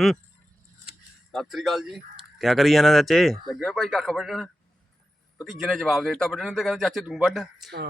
ਹੂੰ। ਸਤਿ ਸ੍ਰੀ ਅਕਾਲ ਜੀ। ਕਿਆ ਕਰੀ ਜਾਣਾ ਚਾਚੇ? ਲੱਗੇ ਭਾਈ ਕੱਖ ਵੱਢਣ। ਭਤੀਜੇ ਨੇ ਜਵਾਬ ਦੇ ਦਿੱਤਾ ਵੱਢਣ ਤੇ ਕਹਿੰਦਾ ਚਾਚੇ ਤੂੰ ਵੱਢ।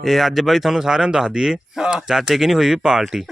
ਇਹ ਅੱਜ ਬਾਈ ਤੁਹਾਨੂੰ ਸਾਰਿਆਂ ਨੂੰ ਦੱਸ ਦਈਏ ਹਾਂ। ਚਾਚੇ ਕੀ ਨਹੀਂ ਹੋਈ ਵੀ ਪਾਰਟੀ?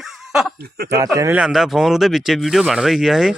ਚਾਚੇ ਨੇ ਲਿਆਂਦਾ ਫੋਨ ਉਹਦੇ ਵਿੱਚ ਵੀਡੀਓ ਬਣ ਰਹੀ ਆ ਇਹ।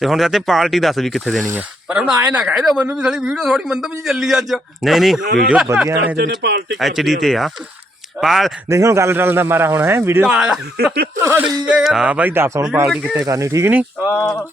ਤੇ ਹੁਣ ਚਾਚੇ ਪਾਰਟੀ ਦੱਸ ਵੀ ਕਿੱਥੇ ਦੇਣੀ ਆ। ਪਰ ਹੁਣ ਆਏ ਨਾ ਕਹੇ ਤੇ ਮੈਨੂੰ ਵੀ ਸਾਲੀ ਵੀਡੀਓ ਥੋੜੀ ਮੰਦਮ ਜੀ ਚੱਲੀ ਅੱਜ। ਨਹੀਂ ਨਹੀਂ ਵੀਡੀਓ ਵਧੀਆ ਨੇ ਇਹਦੇ ਵਿੱਚ। ਪਾਰਟੀ ਐਚਡੀ ਤੇ ਆ। ਪਾਲ ਦੇਖ ਹੁਣ ਗੱਲ ਚੱਲਦਾ ਮਾਰਾ ਹੁਣ ਹੈ ਵੀਡੀਓ? ਠੀਕ ਹੈ ਹਾਂ ਬਾਈ ਦੱਸ ਹੁਣ ਪਾਰਟੀ ਕਿੱਥੇ ਕਰਨੀ ਠੀਕ ਨਹੀਂ? ਹਾਂ।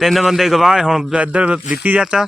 ਤਿੰਨ ਬੰਦੇ ਗਵਾਹ ਹੁਣ ਇੱਧਰ ਵਿੱਕੀ ਚਾਚਾ।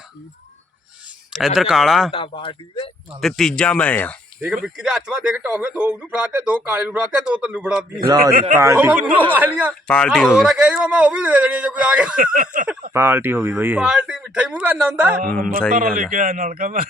ਇੱਧਰ ਕਾਲਾ ਤਾਂ ਤੀਜਾ ਮੈਂ ਆ। ਦੇਖ ਵਿੱਕੀ ਦੇ ਹੱਥ ਵਾ ਦੇਖ ਟੌਫੀਆਂ ਦੋ ਉਹਨੂੰ ਫੜਾਤੇ ਦੋ ਕਾਲੇ ਨੂੰ ਫੜਾਤੇ ਦੋ ਤੈਨੂੰ ਫੜਾਤੀ। ਲਓ ਜੀ ਪਾਰਟੀ ਹੋ ਹੋਰ ਗਈ ਕਹੀ ਮੈਂ ਉਹ ਵੀ ਦੇ ਦੇਣੀ ਜੇ ਕੋਈ ਆ ਗਿਆ। ਪਾਰਟੀ ਹੋ ਗਈ ਬਈ ਇਹ। ਪਾਰਟੀ ਮਿੱਠਾ ਹੀ ਮੂੰਹ ਕਰਨਾ ਹੁੰਦਾ। ਹੂੰ, ਸਹੀ ਗੱਲ ਲੈ ਆ। ਕੇ ਆਇਆ ਨਾਲ ਕਹਿੰਦਾ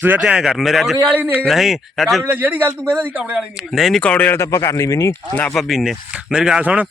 ਤੂੰ ਚਾਚਾ ਐਂ ਕਰ ਮੇਰੇ ਅੱਜ ਵਾਲੀ ਨਹੀਂ ਹੈਗੀ ਨਹੀਂ ਚਾਚਾ ਕਮਰੇ ਜਿਹੜੀ ਗੱਲ ਤੂੰ ਕਹਿੰਦਾ ਸੀ ਕਮਰੇ ਵਾਲੀ ਨਹੀਂ ਹੈਗੀ। ਨਹੀਂ ਨਹੀਂ ਕੌੜੇ ਵਾਲੇ ਤਾਂ ਆਪਾਂ ਕਰਨੀ ਵੀ ਨਹੀਂ ਨਾ ਆਪਾਂ ਪੀਨੇ ਮੇਰੀ ਗੱਲ ਸੁਣ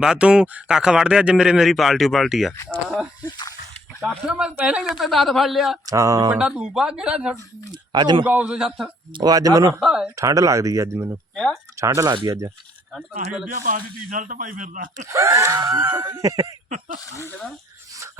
ਬਾ ਤੂੰ ਕੱਖ ਵੜਦੇ ਅੱਜ ਮੇਰੇ ਮੇਰੀ ਪਾਰਟੀ ਪਾਰਟੀ ਆ। ਕਾਖੇ ਮੈਂ ਪਹਿਲਾਂ ਹੀ ਦਿੱਤਾ ਦਾਤ ਫੜ ਲਿਆ। ਹਾਂ। ਵੱਡਾ ਤੂੰ ਪਾ ਕਿਹੜਾ ਅੱਜ ਮੈਂ- ਗਾ ਉਸ ਛੱਤ। ਉਹ ਅੱਜ ਮੈਨੂੰ ਠੰਡ ਲੱਗਦੀ ਅੱਜ ਮੈਨੂੰ। ਕਿਆ? ਠੰਡ ਲੱਗਦੀ ਅੱਜ। ਠੰਡ ਤਾਂ ਆਹੀ ਉਹਦੀਆਂ ਪਾ ਦੀ ਟੀ-ਸ਼ਰਟ ਪਾਈ ਫਿਰਦਾ।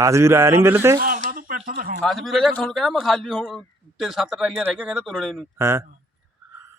ਹਾਸ ਵੀਰ ਆਇਆ ਨਹੀਂ ਮਿਲ ਤੇ? ਭਾਰਦਾ ਤੂੰ ਪਿੱਠ ਦਿਖਾਉਣਾ। ਖਾਸ ਵੀਰੇ ਜੀ ਹੁਣ ਕਹਿੰਦਾ ਮੈਂ ਖਾਲੀ ਹੁਣ ਤੇ ਸੱਤ ਟਰਾਲੀਆਂ ਰਹਿ ਗਈਆਂ ਕਹਿੰਦਾ ਤੁਲਣੇ ਨੂੰ। ਹਾਂ?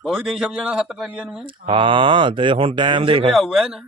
ਉਹੀ ਦਿਨ ਛਪ ਜਾਣਾ ਸੱਤ ਟਰਾਲੀਆਂ ਨੂੰ ਹਾਂ ਤੇ ਹੁਣ ਟਾਈਮ ਦੇਖ। ਆਊਗਾ ਨਾ।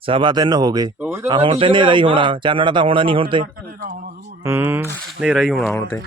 ਸਵਾ ਤਿੰਨ ਹੋ ਗਏ। ਉਹੀ ਆ ਹੁਣ ਤੇ ਹਨੇਰਾ ਹੀ ਹੋਣਾ। ਚਾਨਣਾ ਤਾਂ ਹੋਣਾ ਨਹੀਂ ਹੁਣ ਤੇ। ਕਨੇਰਾ ਹੋਣਾ ਸ਼ੁਰੂ ਹੋ ਹੂੰ ਹਨੇਰਾ ਹੀ ਹੋਣਾ ਹੁਣ ਤੇ।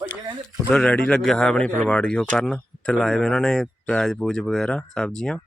ਕਹਿੰਦੇ ਉਧਰ ਰੈਡੀ ਲੱਗਿਆ ਹੋਇਆ ਆਪਣੀ ਫਲਵਾੜੀ ਉਹ ਕਰਨ। ਤੇ ਲਾਏ ਵੇ ਇਹਨਾਂ ਨੇ ਪਿਆਜ਼ ਪੂਜ ਵਗੈਰਾ ਸਬਜ਼ੀਆਂ।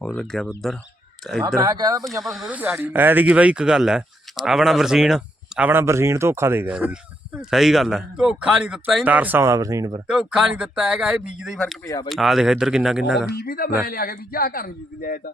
ਉਹ ਲੱਗਿਆ ਵਾ ਉੱਧਰ। ਤੇ ਮੈਂ ਇੱਧਰ। ਕਹਿੰਦਾ ਭਈਆ ਬਸ ਮੇਰੇ ਦਿਹਾੜੀ ਐਤਕੀ ਬਾਈ ਇੱਕ ਗੱਲ ਹੈ। ਆਪਣਾ ਬਰਸੀਨ ਆਪਣਾ ਬਰਸੀਨ ਧੋਖਾ ਦੇ ਗਿਆ ਐਤਕੀ ਸਹੀ ਗੱਲ ਹੈ ਧੋਖਾ ਨਹੀਂ ਦਿੱਤਾ ਇਹਨੇ। ਤਰਸ ਆਉਂਦਾ ਬਰਸੀਨ ਪਰ। ਧੋਖਾ ਨਹੀਂ ਦਿੱਤਾ ਹੈਗਾ ਇਹ ਬੀਜ ਦਾ ਹੀ ਫ਼ਰਕ ਪਿਆ ਬਾਈ। ਆਹ ਦੇਖ ਇੱਧਰ ਕਿੰਨਾ ਕਿੰਨਾ ਗਾ ਬੀਜ ਵੀ ਤਾਂ ਮੈਂ ਲਿਆ ਕੇ ਬੀਜਾ ਘਰ ਨੂੰ ਬੀਜ ਲਿਆ ਤਾਂ।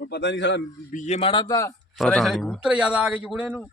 ਹੁਣ ਪਤਾ ਨਹੀਂ ਸਾਲਾ ਬੀਜੇ ਮਾੜਾ ਤਾਂ ਸਾਲੇ ਨਹੀਂ। ਕਬੂਤਰ ਜ਼ਿਆਦਾ ਆ ਗਏ ਚੁਗਣੇ ਨੂੰ।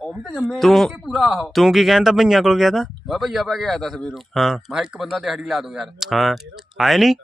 ਉਹ ਵੀ ਤਾਂ ਜੰਮੇ ਤੂੰ- ਕਿ ਪੂਰਾ ਆਹੋ ਤੂੰ ਕੀ ਕਹਿੰਦਾ ਭਈਆਂ ਕੋਲ ਗਿਆ ਤਾਂ? ਵਾ ਭਈਆ ਪਾ ਕੇ ਆਇਆ ਤਾਂ ਸਵੇਰੋਂ। ਹਾਂ। ਮੈਂ ਇੱਕ ਬੰਦਾ ਦਿਹਾੜੀ ਲਾ ਦੋ ਯਾਰ। ਹਾਂ। ਆਏ ਨਹੀਂ?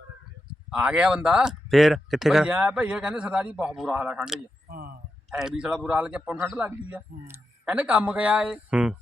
ਆ ਗਿਆ ਬੰਦਾ। ਫੇਰ ਕਿੱਥੇ ਕਰ ਭਈਆ ਭਈਆ ਕਹਿੰਦੇ ਸਰਦਾਰ ਜੀ ਬਹੁਤ ਬੁਰਾ ਹਾਲ ਆ ਠੰਡ 'ਚ। ਹਾਂ। ਹੈ ਵੀ ਸਾਲਾ ਬੁਰਾ ਹਾਲ ਕਿ ਆਪਾਂ ਨੂੰ ਠੰਡ ਲੱਗਦੀ ਆ। ਕਹਿੰਦੇ ਕੰਮ ਗਿਆ ਏ। ਹੂੰ।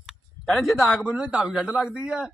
ਕਹਿੰਦੇ ਜੇ ਦਾਗ ਬੰਨੂ ਤਾਂ ਵੀ ਠੰਡ ਲੱਗਦੀ ਆ।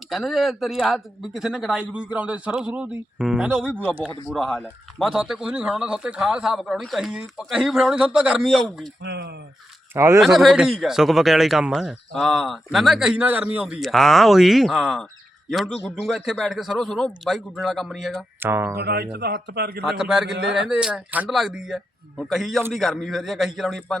ਕਹਿੰਦੇ ਜੇ ਤੇਰੀ ਆ ਵੀ ਕਿਸੇ ਨੇ ਗੜਾਈ ਗੜੂਈ ਕਰਾਉਂਦੇ ਸਰੋਂ ਸਰੋਂ ਦੀ। ਕਹਿੰਦੇ ਉਹ ਵੀ ਬੁਰਾ ਬਹੁਤ ਬੁਰਾ ਹਾਲ ਹੈ ਮੈਂ ਥੋਤੇ ਕੁਝ ਨਹੀਂ ਖਾਣਾ ਥੋਤੇ ਖਾਲ ਸਾਫ਼ ਕਰਾਉਣੀ ਕਹੀ ਕਹੀ ਫੜਾਉਣੀ ਤੁਹਾਨੂੰ ਤਾਂ ਗਰਮੀ ਆਊਗੀ। ਹਾਂ। ਆਹ ਦੇ ਕਹਿੰਦਾ ਸੁੱਕ ਪਕੇ ਵਾਲਾ ਕੰਮ ਆ। ਹਾਂ। ਨਾ ਨਾ ਕਹੀ ਨਾ ਗਰਮੀ ਆਉਂਦੀ ਆ। ਹਾਂ ਉਹੀ। ਹਾਂ। ਜੇ ਹੁਣ ਤੂੰ ਗੁੱਡੂਗਾ ਇੱਥੇ ਬੈਠ ਕੇ ਸਰੋਂ ਸਰੋਂ ਬਾਈ ਗੁੱਡਣ ਵਾਲਾ ਕੰਮ ਨਹੀਂ ਹੈਗਾ। ਹਾਂ ਚ ਤਾਂ ਹੱਥ ਪੈਰ ਗਿੱਲੇ ਹੱਥ ਪੈਰ ਗਿੱਲੇ ਰਹਿੰਦੇ ਆ ਠੰਡ ਲੱਗਦੀ ਆ। ਹੁਣ ਕਹੀ ਜਾਂਦੀ ਗਰਮੀ ਫਿਰ ਜੇ ਕਹੀ ਚਲਾਉਣੀ ਆਪਾਂ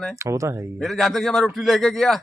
ਨੇ। ਉਹ ਤਾਂ ਹੈ ਹੀ। ਮੇਰੇ ਜਾਂਦੇ ਜੀ ਮੈਂ ਰੋਟੀ ਲੈ ਕੇ ਗਿਆ।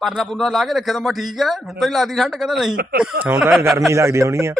ਪਰਨਾ ਪੁਰਨਾ ਲਾ ਕੇ ਰੱਖਿਆ ਤਾਂ ਮੈਂ ਠੀਕ ਹੈ ਹੁਣ ਤਾਂ ਹੀ ਲੱਗਦੀ ਠੰਡ ਕਹਿੰਦਾ ਨਹੀਂ। ਹੁਣ ਤਾਂ ਗਰਮੀ ਲੱਗਦੀ ਹੋਣੀ ਆ।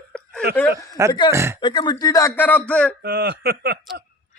ਇੱਕ ਇੱਕ ਮਿੱਟੀ ਡਾਕਰ ਉੱਥੇ।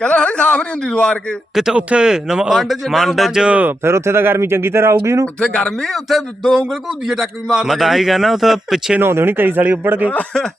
ਕਹਿੰਦਾ ਹਲੇ ਸਾਫ਼ ਨਹੀਂ ਹੁੰਦੀ ਦੁਆਰ ਕੇ। ਕਿੱਥੇ ਉੱਥੇ ਨਵਾਂ- ਮੰਡ 'ਚ ਮੰਡ ਮੰਡ 'ਚ ਫਿਰ ਉੱਥੇ ਤਾਂ ਗਰਮੀ ਚੰਗੀ ਤਰ੍ਹਾਂ ਆਊਗੀ ਉਹਨੂੰ। ਉੱਥੇ ਗਰਮੀ ਉੱਥੇ ਦੋ ਉਂਗਲ ਘੁੰਦੀ ਹੈ ਟੱਕ ਵੀ ਮਾਰਦਾ ਮੈਂ ਤਾਂ ਆਹੀ ਕਹਿਣਾ ਉੱਥੇ ਪਿੱਛੇ ਨੂੰ ਆਉਂਦੇ ਹੋਣੀ ਕਈ ਸਾਲੀ ਉੱਪੜ ਕੇ।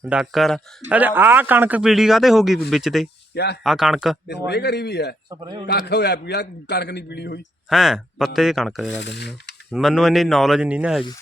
ਡਾਕਰ। ਅੱਛਾ ਆ ਕਣਕ ਪੀਲੀ ਕਾਤੇ ਹੋ ਗਈ ਵਿੱਚ ਤੇ? ਕਿਆ? ਆ ਕਣਕ। ਸਪਰੇ ਕਰੀ ਵੀ ਹੈ। ਸਪਰੇ ਕੱਖ ਹੋਇਆ ਪੀਆ ਕਣਕ ਨਹੀਂ ਪੀਲੀ ਹੋਈ। ਹੈ ਪੱਤੇ ਦੀ ਕਣਕ ਦੇ ਲੱਗਦੇ ਮੈਨੂੰ ਮੈਨੂੰ ਇੰਨੀ ਨੌਲੇਜ ਨਹੀਂ ਨਾ ਹੈਗੀ।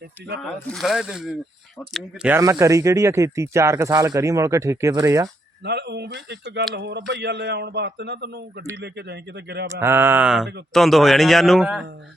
ਤੂੰ ਖੜਾ ਤੂੰ ਕਿਤੇ ਯਾਰ ਮੈਂ ਕਰੀ ਕਿਹੜੀ ਆ ਖੇਤੀ? 4 ਕ ਸਾਲ ਕਰੀ ਮੁੜ ਕੇ ਠੇਕੇ ਭਰੇ ਆ। ਨਾਲ ਉਹ ਵੀ ਇੱਕ ਗੱਲ ਹੋਰ ਆ, ਭਈਆ ਲੈ ਆਉਣ ਵਾਸਤੇ ਨਾ ਤੈਨੂੰ ਗੱਡੀ ਲੈ ਕੇ ਜਾਈਂ ਕਿਤੇ ਗਿਰਿਆ ਪਿਆ। ਹਾਂ ਧੁੰਦ ਹੋ ਜਾਣੀ ਜਾਨੂੰ।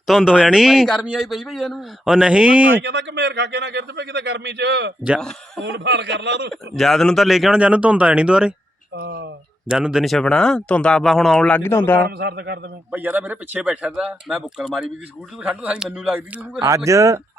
ਧੁੰਦ ਹੋ ਜਾਣੀ। ਗਰਮੀ ਆਈ ਪਈ ਭਈ ਇਹਨੂੰ ਉਹ ਨਹੀਂ। ਭਾਈ ਕਹਿੰਦਾ ਕਿ ਮੇਰ ਖਾ ਕੇ ਨਾ ਗਿਰਦੇ ਪਏ ਕਿਤੇ ਗਰਮੀ 'ਚ। ਜਾ- ਫੋਨ ਫਾਲ ਕਰ ਲਾ ਤੂੰ। ਜਦ ਨੂੰ ਤਾਂ ਲੈ ਕੇ ਆਉਣਾ ਜਾਨੂੰ ਧੁੰਦ ਆ ਜਾਣੀ ਦੁਆਰੇ ਹਾਂ। ਜਾਨੂੰ ਦਿਨ ਛਪਣਾ ਧੁੰਦ ਆਬਾ ਹੁਣ ਆਉਣ ਲੱਗ ਗਈ ਧੁੰਦ ਆ। ਸਰਦ ਕਰ ਦੇਵੇਂ। ਭਈਆ ਤਾਂ ਮੇਰੇ ਪਿੱਛੇ ਬੈਠਾ ਤਾ ਮੈਂ ਬੁੱਕਲ ਮਾਰੀ ਵੀ ਸੀ ਸਕੂਟਰ ਵੀ ਠੰਡ ਸਾਰੀ ਮੈਨੂੰ ਲੱਗਦੀ ਸੀ ਉਹਨੂੰ ਅੱਜ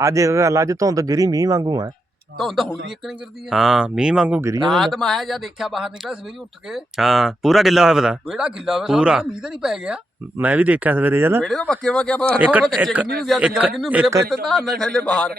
ਅੱਜ ਇੱਕ ਗੱਲ ਅੱਜ ਧੁੰਦ ਗਿਰੀ ਮੀਂਹ ਵਾਂਗੂ ਆ। ਧੁੰਦ ਹੁਣ ਵੀ ਇੱਕ ਨਹੀਂ ਗਿਰਦੀ ਹੈ ਹਾਂ ਮੀਂਹ ਵਾਂਗੂ ਗਿਰੀ ਆ ਰਾਤ ਮੈਂ ਆਇਆ ਜਾਂ ਦੇਖਿਆ ਬਾਹਰ ਨਿਕਲਿਆ ਸਵੇਰੇ ਉੱਠ ਕੇ। ਹਾਂ ਪੂਰਾ ਗਿੱਲਾ ਹੋਇਆ ਪਤਾ। ਵਿਹੜਾ ਗਿੱਲਾ ਹੋਇਆ ਪੂਰਾ। ਸਾਰਾ ਮੀਂਹ ਤਾਂ ਨਹੀਂ ਪੈ ਗਿਆ। ਮੈਂ ਵੀ ਦੇਖਿਆ ਸਵੇਰੇ ਜਦ ਵਿਹੜੇ ਤੋਂ ਪੱਕੇ ਵਾ ਪਤਾ ਇੱਕ- ਇੱਕ- ਕਿੰਨੀ ਨੂੰ ਗਿਆ ਇੱਕ- ਕਿੰਨੂੰ ਮੇਰੇ ਇੱਕ- ਪੈਰ ਤੇ ਨਾ ਠੇਲੇ ਬਾਹਰ।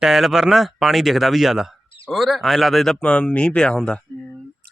ਟਾਇਲ ਪਰ ਨਾ ਪਾਣੀ ਦਿਖਦਾ ਵੀ ਜ਼ਿਆਦਾ। ਹੋਰ? ਐਂ ਲੱਗਦਾ ਜਿੱਦਾਂ ਪ- ਮੀਂਹ ਪਿਆ ਹੁੰਦਾ।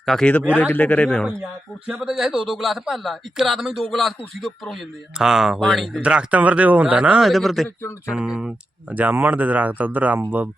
ਕਾ ਖੇਤ ਪੂਰੇ ਗਿੱਲੇ ਕਰੇ ਪਏ ਹੁਣ। ਪਈਆਂ, ਕੁਰਸੀਆਂ ਪਤਾ ਚਾਹੇ ਦੋ ਦੋ ਗਲਾਸ ਭਰ ਲਾ। ਇੱਕ ਰਾਤ ਵਿੱਚ ਦੋ ਗਲਾਸ ਕੁਰਸੀ ਦੇ ਉੱਪਰ ਹੋ ਜਾਂਦੇ ਆ। ਹਾਂ ਹੋ ਪਾਣੀ ਜਾਂਦਾ। ਦੇ। ਦਰਖਤਾਂ ਤੇ ਉਹ ਹੁੰਦਾ ਨਾ ਇਹਦੇ ਪਰ ਤੇ। ਹੂੰ ਜਾਮਣ ਦੇ ਦਰਖਤ ਉਧਰ ਅੰਬ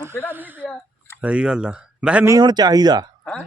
ਹੁਣ ਕਿਹੜਾ ਨਹੀਂ ਪਿਆ? ਸਹੀ ਗੱਲ ਆ। ਵੈਸੇ ਮੀਂਹ ਹੁਣ ਚਾਹੀਦਾ। ਹੈ?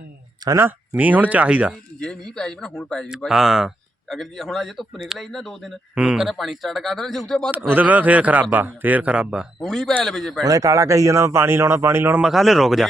ਹੈਨਾ? ਮੀਂਹ ਹੁਣ ਚਾਹੀਦਾ। ਜੇ ਮੀਂਹ ਪੈ ਜਾਵੇ ਨਾ ਹੁਣ ਪੈ ਜਾਵੇ ਬਾਈ। ਹਾਂ। ਅਗਰ ਜੇ ਹੁਣ ਅਜੇ ਧੁੱਪ ਨਿਕਲੇ ਨਾ ਦੋ ਦਿਨ। ਲੋਕਾਂ ਨੇ ਪਾਣੀ ਸਟਾਰਟ ਕਰ ਦੇਣਾ ਜੇ ਉਹਦੇ ਬਾਅਦ ਉਹਦੇ ਬਾਅਦ ਫੇਰ ਖਰਾਬਾ ਫੇਰ ਖਰਾਬਾ ਹੁਣੀ ਪੈ ਲਵੇ ਜੇ ਪੈ ਹੁਣ ਇਹ ਕਾਲਾ ਕਹੀ ਜਾਂਦਾ ਮੈਂ ਪਾਣੀ ਲਾਉਣਾ ਪਾਣੀ ਲਾਉਣਾ ਮੈਂ ਹਲੇ ਰੁਕ ਜਾ।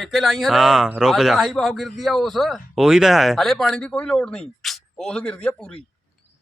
ਹਾਂ, ਰੁਕ ਜਾ। ਆਹੀ ਬਹੁਤ ਗਿਰਦੀ ਆ ਉਸ। ਉਹੀ ਤਾਂ ਹੈ। ਹਲੇ ਪਾਣੀ ਦੀ ਕੋਈ ਲੋੜ ਨਹੀਂ। ਉਸ ਗਿਰਦੀ ਆ ਪੂਰੀ।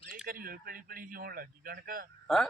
ਸਪਰੇ ਕਰੀ ਹੋਈ ਪੀਲੀ ਪੀਲੀ ਜੀ ਹੋਣ ਲੱਗੀ ਕਣਕ। ਹੈ?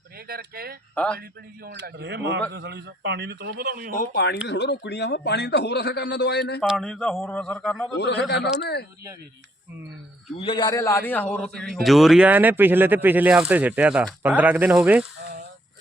ਸਪਰੇ ਕਰਕੇ ਹਾਂ। ਪੀਲੀ ਪੀਲੀ ਜੀ ਹੋਣ ਲੱਗੀ ਰੇ ਮਾਰਦੇ ਸਲੀ ਪਾਣੀ ਨੇ ਤੋਂ ਵਧਾਉਣੀ ਉਹ ਪਾਣੀ ਨੇ ਥੋੜਾ ਰੋਕਣੀ ਆ ਉਹ ਪਾਣੀ ਨੇ ਤਾਂ ਹੋਰ ਅਸਰ ਕਰਨਾ ਦਵਾਏ ਨੇ। ਪਾਣੀ ਦਾ ਹੋਰ ਅਸਰ ਕਰਨਾ ਹੋਰ ਅਸਰ ਕਰਨਾ ਉਹਨੇ। ਯੂਰੀਆ ਵੇਰੀ ਹੂੰ। ਜੂਰੀਆ ਜਾ ਰਿਹਾ ਲਾ ਦੀਆਂ ਹੋਰ ਰੋਟੀ ਨਹੀਂ ਯੂਰੀਆ ਇਹਨੇ ਪਿਛਲੇ ਤੇ ਪਿਛਲੇ ਹਫ਼ਤੇ ਸਿੱਟਿਆ ਤਾਂ 15 ਕੁ ਦਿਨ ਹੋ ਗਏ।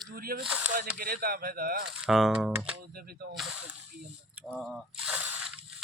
ਯੂਰੀਆ ਵੀ ਧੁੱਪਾਂ 'ਚ ਗਿਰੇ ਤਾਂ ਫਾਇਦਾ। ਹਾਂ। ਉਹਦੇ ਵੀ ਤਾਂ ਉਹ ਬੱਚੇ ਚੁੱਕੀ ਜਾਂਦਾ। ਹਾਂ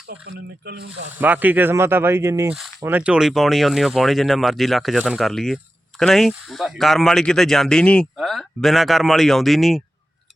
ਧੁੱਪ ਨੇ ਨਿਕਲ ਨੂੰ ਦੱਸ ਬਾਕੀ ਕਿਸਮਤ ਆ ਬਾਈ ਜਿੰਨੀ ਉਹਨੇ ਝੋਲੀ ਪਾਉਣੀ ਓਨੀ ਓ ਪਾਉਣੀ ਜਿੰਨੇ ਮਰਜ਼ੀ ਲੱਖ ਯਤਨ ਕਰ ਲਈਏ। ਕਿ ਨਹੀਂ? ਤਾਂ ਕਰਮ ਵਾਲੀ ਕਿਤੇ ਜਾਂਦੀ ਨਹੀਂ ਹੈ? ਬਿਨਾ ਕਰਮ ਵਾਲੀ ਆਉਂਦੀ ਨਹੀਂ।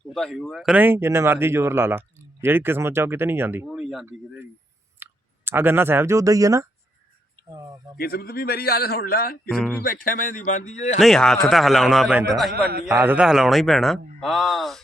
ਉਹ ਤਾਂ ਹਿਊ ਹੈ ਕਿ ਨਹੀਂ? ਜਿੰਨੇ ਮਰਜ਼ੀ ਜ਼ੋਰ ਲਾ ਲਾ। ਜਿਹੜੀ ਕਿਸਮਤ ਚ ਆ ਉਹ ਕਿਤੇ ਨਹੀਂ ਜਾਂਦੀ। ਉਹ ਨਹੀਂ ਜਾਂਦੀ ਕਿਤੇ ਵੀ। ਆ ਗੰਨਾ ਸਾਹਿਬ ਜੋ ਉਦਾਂ ਹੀ ਹੈ ਨਾ। ਕਿਸਮਤ ਵੀ ਮੇਰੀ ਆਲੇ ਸੁਣ ਲੈ। ਕਿਸਮਤ ਵੀ ਬੈਠਾ ਮੈਂ ਨਹੀਂ ਬਣਦੀ ਜੇ। ਨਹੀਂ ਹੱਥ ਤਾਂ ਹਿਲਾਉਣਾ ਪੈਂਦਾ ਤਾਂ ਹੀ ਬਣਨੀ ਹੈ ਹੱਥ ਤਾਂ ਹਿਲਾਉਣਾ ਹੀ ਪੈਣਾ। ਹਾਂ।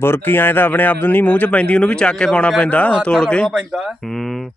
ਬੁਰਕੀ ਐ ਤਾਂ ਆਪਣੇ ਆਪ ਨੂੰ ਨਹੀਂ ਮੂੰਹ ਚ ਪੈਂਦੀ ਉਹਨੂੰ ਵੀ ਚੱਕ ਕੇ ਪਾਉਣਾ ਪੈਂਦਾ ਹੱਥ ਤੋੜ ਕੇ। ਲਾਉਣਾ ਪੈਂਦਾ। ਹੂੰ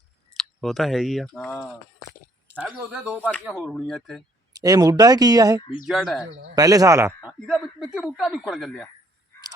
ਉਹ ਤਾਂ ਹੈ ਹੀ ਆ। ਹਾਂ। ਸਾਹਿਬ ਉਹਦੇ ਦੋ ਪਾਰਟੀਆਂ ਹੋਰ ਹੋਣੀਆਂ ਇੱਥੇ। ਇਹ ਮੁੱਢਾ ਹੈ ਕੀ ਆ ਇਹ? ਬੀਜੜ ਹੈ। ਪਹਿਲੇ ਸਾਲ ਆ। ਹਾਂ, ਇਹਦਾ ਵਿੱਚ ਮਿੱਟੀ ਬੂਟਾ ਨਿਕਲ ਚੱਲਿਆ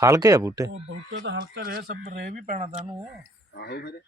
ਹਲਕੇ ਆ ਬੂਟੇ। ਉਹ ਬੂਟੇ ਤਾਂ ਹਲਕੇ ਰੇ ਸਭ ਰੇ ਵੀ ਪੈਣਾ ਤੈਨੂੰ ਆਹੋ ਫਿਰ।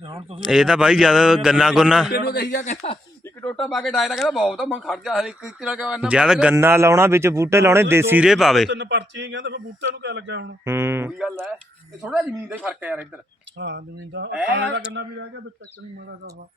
ਜੇ ਹੁਣ ਤੁਸੀਂ ਇਹ ਤਾਂ ਬਾਈ ਜਦ ਗੰਨਾ ਗੁੰਨਾ। ਤੈਨੂੰ ਕਹੀਆ ਕਹਿੰਦਾ ਇੱਕ ਟੋਟਾ ਪਾ ਕੇ ਡਾਇਰਾ ਕਹਿੰਦਾ ਬਹੁਤ ਆ ਮੈਂ ਖੜ ਜਾ ਹਲੇ ਇੱਕ ਇੱਕ ਨਾਲ ਕਹਿੰਦਾ ਜਦ ਗੰਨਾ ਲਾਉਣਾ ਵਿੱਚ ਬੂਟੇ ਲਾਉਣੇ ਦੇਸੀ ਰੇ ਪਾਵੇ। ਤਿੰਨ ਪਰਚੀਆਂ ਕਹਿੰਦੇ ਫਿਰ ਬੂਟੇ ਨੂੰ ਕਿਆ ਲੱਗਾ ਹੁਣ? ਹੂੰ। ਉਹੀ ਗੱਲ ਹੈ। ਇਹ ਥੋੜਾ ਜ਼ਮੀਨ ਦਾ ਹੀ ਫ਼ਰਕ ਹੈ ਯਾਰ ਇੱਧਰ। ਹਾਂ ਜ਼ਮੀਨ ਦਾ ਐ। ਕਾਲੇ ਦਾ ਗੰਨਾ ਵੀ ਰਹਿ ਗਿਆ ਵਿੱਚ ਚੱਕ ਨਹੀਂ ਮਾਰਾ ਦਾ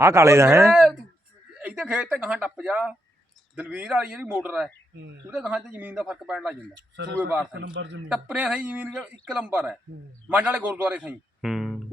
ਆ। ਕਾਲੇ ਦਾ ਹੈ। ਇੱਥੇ ਖੇਤ ਤੇ ਗਾਂ ਟੱਪ ਜਾ। ਦਲਵੀਰ ਵਾਲੀ ਜਿਹੜੀ ਮੋਟਰ ਹੈ ਉਹਦੇ ਗਾਂ ਤੇ ਜ਼ਮੀਨ ਦਾ ਫ਼ਰਕ ਪੈਣ ਲੱਗ ਜਾਂਦਾ ਸੂਏ ਬਾਰ ਜ਼ਮੀਨ। ਟੱਪਰੇ ਸਹੀ ਜ਼ਮੀਨ ਇੱਕ ਨੰਬਰ ਹੈ। ਮੰਡ ਵਾਲੇ ਗੁਰਦੁਆਰੇ ਸਹੀ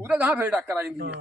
ਉਹਦੇ ਗਾਂ ਫੇਰ ਟੱਕਰ ਆ ਜਾਂਦੀ ਹੈ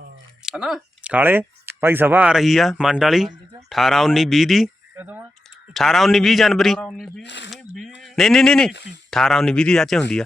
ਹਨਾ? ਕਾਲੇ ਭਾਈ ਸਭਾ ਆ ਰਹੀ ਆ ਮੰਡ ਵਾਲੀ 18 19 20 ਦੀ। ਕਦੋਂ ਆ? 18 19 20 ਜਨਵਰੀ। 19 20 ਨਹੀਂ 20 ਨਹੀਂ ਨਹੀਂ ਨਹੀਂ ਨਹੀਂ। 18 19 20 ਦੀ ਚਾਚੇ ਹੁੰਦੀ ਆ।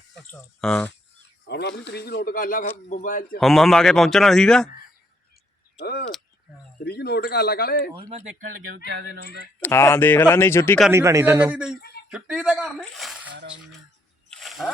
ਹਾਂ। ਆਪਣਾ ਆਪਣੀ ਤਰੀਕ ਨੋਟ ਕਰ ਲੈ ਫਿਰ ਮੋਬਾਈਲ 'ਚ। ਹਮ ਹਮ ਆ ਕੇ ਪਹੁੰਚਣਾ ਸੀਗਾ। ਹਾਂ। ਤਰੀਕ ਨੋਟ ਕਰ ਲੈ ਕਾਲੇ। ਉਹੀ ਮੈਂ ਦੇਖਣ ਲੱਗਿਆ ਵੀ ਕਿਆ ਦਿਨ ਆਉਂਦਾ। ਹਾਂ ਦੇਖ ਲੈ ਨਹੀਂ ਛੁੱਟੀ ਕਰਨੀ ਪੈਣੀ ਤੈਨੂੰ। ਛੁੱਟੀ ਤਾਂ ਕਰਨੀ। ਹੈ?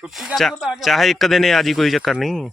ਛੁੱਟੀ ਚਾ- ਤੋਂ ਤਾਂ ਆ ਕੇ ਚਾਹੇ ਇੱਕ ਦਿਨ ਆ ਜੀ ਕੋਈ ਚੱਕਰ ਨਹੀਂ।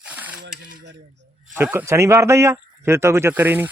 ਪਰਿਵਾਰ ਸ਼ਨੀਵਾਰ ਹੀ ਆਉਂਦਾ। ਸ਼ੁੱਕ- ਸ਼ਨੀਵਾਰ ਦਾ ਹੀ ਆ ਫਿਰ ਤਾਂ ਕੋਈ ਚੱਕਰ ਹੀ ਨਹੀਂ।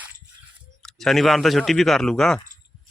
ਸ਼ਨੀਵਾਰ ਨੂੰ ਤਾਂ ਛੁੱਟੀ ਵੀ ਕਰ ਲੂਗਾ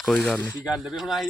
ਕੋਈ ਗੱਲ ਨਹੀਂ। ਕੀ ਗੱਲ ਵੀ ਹੁਣ ਆਈ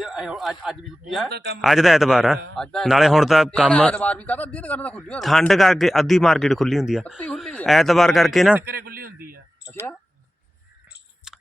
ਅੱਜ ਅੱਜ ਵੀ ਛੁੱਟੀ ਹੈ ਤਾਂ ਕੰਮ ਅੱਜ ਤਾਂ ਐਤਵਾਰ ਆ। ਅੱਜ ਦਾ ਨਾਲੇ ਹੁਣ ਤਾਂ ਕੰਮ ਐਤਵਾਰ ਵੀ ਕਹਦਾ ਅੱਧੀ ਦੁਕਾਨਾਂ ਤਾਂ ਖੁੱਲੀਆਂ ਠੰਡ ਕਰਕੇ ਅੱਧੀ ਮਾਰਕੀਟ ਖੁੱਲੀ ਹੁੰਦੀ ਆ। ਅੱਧੀ ਖੁੱਲੀ ਹੈ ਐਤਵਾਰ ਕਰਕੇ ਨਾ ਘਰੇ ਖੁੱਲੀ ਹੁੰਦੀ ਆ। ਅੱਛਾ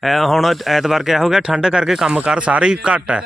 ਐ ਹੁਣ ਐਤਵਾਰ ਕਿਆ ਹੋ ਗਿਆ? ਠੰਡ ਕਰਕੇ ਕੰਮ ਕਰ ਸਾਰੇ ਹੀ ਘੱਟ ਹੈ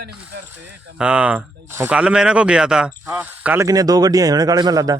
ਹਾਂ ਹੁਣ ਕੱਲ ਮੈਂ ਇਹਨਾਂ ਕੋ ਗਿਆ ਤਾਂ। ਹਾਂ। ਕੱਲ ਕਿੰਨੇ ਦੋ ਗੱਡੀਆਂ ਹੋਣੇ ਕਾਲੇ ਮੈਂ ਲੱਦਾ।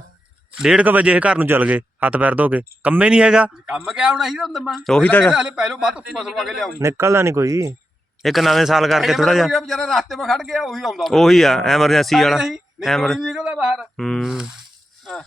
ਡੇਢ ਕੁ ਵਜੇ ਇਹ ਘਰ ਨੂੰ ਚਲ ਗਏ ਹੱਥ ਪੈਰ ਧੋ ਕੇ। ਕੰਮੇ ਨਹੀਂ ਹੈਗਾ। ਕੰਮ ਕਿਆ ਹੋਣਾ ਸੀ ਹੁੰਦਾ ਮੈਂ? ਉਹੀ ਤਾਂ। ਹਲੇ ਪਹਿਲੋਂ ਬਾਅਦ ਫਸਲ ਪਾ ਕੇ ਲਿਆਉਂਗਾ ਨਿਕਲਦਾ ਨਹੀਂ ਕੋਈ। ਇੱਕ ਨਵੇਂ ਸਾਲ ਕਰਕੇ ਥੋੜਾ ਜਿਹਾ। ਵਿਚਾਰਾ ਰਾਸਤੇ 'ਤੇ ਖੜ ਗਿਆ ਉਹੀ ਆਉਂਦਾ। ਉਹੀ ਆ ਐਮਰਜੈਂਸੀ ਵਾਲਾ। ਨਹੀਂ ਨਿਕਲਦਾ ਬਾਹਰ। ਹਾਂ।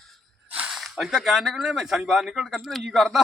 ਅੱਜ ਤਾਂ ਕਹਿ ਨਿਕਲਣੇ ਮੈਂ ਸਨੀ ਬਾਹਰ ਨਿਕਲ ਕੱਢਣੇ ਜੀ ਕਰਦਾ।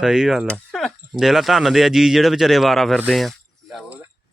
ਸਹੀ ਗੱਲ ਆ। ਦੇਖ ਲੈ ਧੰਨ ਦੇ ਆ ਜੀ ਜਿਹੜੇ ਵਿਚਾਰੇ ਵਾਰਾ ਫਿਰਦੇ ਆ। ਲੈ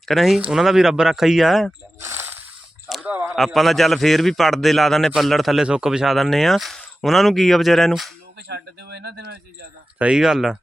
ਕਿ ਨਹੀਂ? ਉਹਨਾਂ ਦਾ ਵੀ ਰੱਬ ਰੱਖਾ ਹੀ ਆ। ਸਭ ਦਾ ਆਪਾਂ ਤਾਂ ਚੱਲ ਫੇਰ ਵੀ ਪੜਦੇ ਲਾ ਦਿੰਨੇ ਪੱਲੜ ਥੱਲੇ ਸੁੱਕ ਵਿਛਾ ਦਿੰਨੇ ਆ। ਉਹਨਾਂ ਨੂੰ ਕੀ ਆ ਵਿਚਾਰਿਆਂ ਨੂੰ? ਲੋਕ ਛੱਡਦੇ ਹੋਏ ਇਹਨਾਂ ਦਿਨਾਂ 'ਚ ਜ਼ਿਆਦਾ। ਸਹੀ ਗੱਲ ਆ।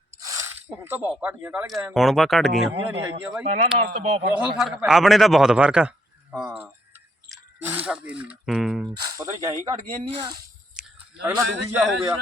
ਹੁਣ ਤਾਂ ਬਹੁਤ ਘਟ ਗਈਆਂ ਕਾਲੇ ਗਏ ਹੁਣ ਪਾ ਘਟ ਗਈਆਂ। ਨਹੀਂ ਹੈਗੀਆਂ ਬਾਈ। ਪਹਿਲਾਂ ਨਾਲ ਤਾਂ ਬਹੁਤ ਫ਼ਰਕ ਬਹੁਤ ਫ਼ਰਕ ਪੈ ਆਪਣੇ ਤਾਂ ਬਹੁਤ ਫ਼ਰਕ ਆ। ਹਾਂ। ਨਹੀਂ ਘਟਦੀ ਇੰਨੀ ਹੂੰ। ਪਤਾ ਨਹੀਂ ਗਈ ਘਟ ਗਈਆਂ ਇੰਨੀਆਂ। ਅਗਲਾ ਹੋ ਗਿਆ।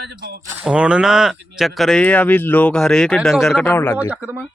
ਹੁਣ ਨਾ ਚੱਕਰ ਇਹ ਆ ਵੀ ਲੋਕ ਹਰੇਕ ਡੰਗਰ ਘਟਾਉਣ ਲੱਗ ਗਏ। ਚੱਕ ਦਮਾ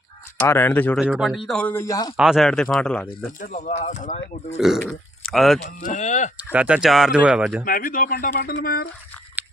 ਆ ਰਹਿਣ ਦੇ ਛੋਟੇ ਛੋਟੇ। ਪੰਡ ਜੀ ਤਾਂ ਹੋ ਗਈ ਆ। ਆ ਸਾਈਡ ਤੇ ਫਾਂਟ ਲਾ ਦੇ ਇੱਧਰ। ਇੱਧਰ ਲਾਉਂਦਾ ਆ ਖੜਾ ਹੈ ਗੋਡੇ ਗੋਡੇ ਆਹ ਲੈ, ਚਾਚਾ ਚਾਰਜ ਹੋਇਆ ਵਾ ਅੱਜ। ਮੈਂ ਵੀ ਦੋ ਪੰਡਾ ਵੱਢ ਲਵਾਂ ਯਾਰ।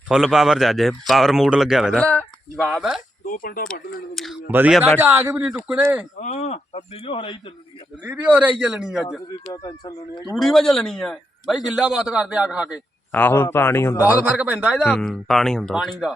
ਫੁੱਲ ਪਾਵਰ ਚ ਅੱਜ। ਪਾਵਰ ਮੂਡ ਲੱਗਿਆ ਵਾ ਇਹਦਾ। ਲੈ, ਜਵਾਬ ਹੈ? ਦੋ ਪੰਡਾ ਵੱਢ ਲੈਣੇ ਮੈਨੂੰ ਵਧੀਆ ਅੱਜ ਬੈਠ। ਆ ਕੇ ਵੀ ਨਹੀਂ ਟੁੱਕਣੇ ਹਾਂ ਅੱਧੀ ਜੋ ਹਰਾਈ ਚੱਲਣੀ ਆ। ਦਿੱਲੀ ਵੀ ਹੋ ਰਹੀ ਚੱਲਣੀ ਅੱਜ। ਤੁਸੀਂ ਤਾਂ ਟੈਨਸ਼ਨ ਲੈਣੀ ਆ। ਤੂੜੀ ਵਾ ਚੱਲਣੀ ਹੈ ਬਾਈ ਗਿੱਲਾ ਬਾਤ ਕਰਦੇ ਆ ਖਾ ਕੇ। ਆਹੋ ਪਾਣੀ ਹੁੰਦਾ ਬਹੁਤ ਫ਼ਰਕ ਪੈਂਦਾ ਇਹਦਾ। ਹੂੰ ਪਾਣੀ ਹੁੰਦਾ ਪਾਣੀ ਦਾ।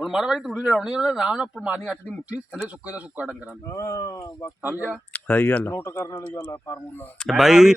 ਹੁਣ ਮਾੜਾ ਵਾਲੀ ਤੂੜੀ ਲੜਾਉਣੀ ਉਹਨੇ ਆਰਾਮ ਨਾਲ ਪਰਮਾਨੀ ਅੱਟ ਦੀ ਮੁੱਠੀ ਥੱਲੇ ਸੁੱਕੇ ਦਾ ਸੁੱਕਾ ਡੰਗਰਾਂ ਦਾ। ਹਾਂ ਬਾਕੀ ਸਮਝਿਆ? ਸਹੀ ਗੱਲ ਨੋਟ ਕਰਨ ਵਾਲੀ ਗੱਲ ਆ ਫਾਰਮੂਲਾ। ਤੇ ਬਾਈ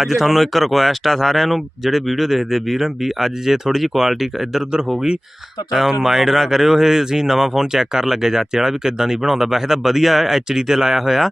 ਅੱਜ ਤੁਹਾਨੂੰ ਇੱਕ ਰਿਕੁਐਸਟ ਆ ਸਾਰਿਆਂ ਨੂੰ ਜਿਹੜੇ ਵੀਡੀਓ ਦੇਖਦੇ ਵੀਰ ਵੀ ਅੱਜ ਜੇ ਥੋੜੀ ਜੀ ਕੁਆਲਿਟੀ ਇੱਧਰ ਉੱਧਰ ਹੋ ਗਈ ਤਾਂ ਮਾਈਂਡ ਨਾ ਕਰਿਓ ਇਹ ਅਸੀਂ ਨਵਾਂ ਫੋਨ ਚੈੱਕ ਕਰਨ ਲੱਗੇ ਚਾਚੇ ਵਾਲਾ ਵੀ ਕਿੱਦਾਂ ਦੀ ਬਣਾਉਂਦਾ। ਵੈਸੇ ਤਾਂ ਵਧੀਆ ਐਚਡੀ ਤੇ ਲਾਇਆ ਹੋਇਆ।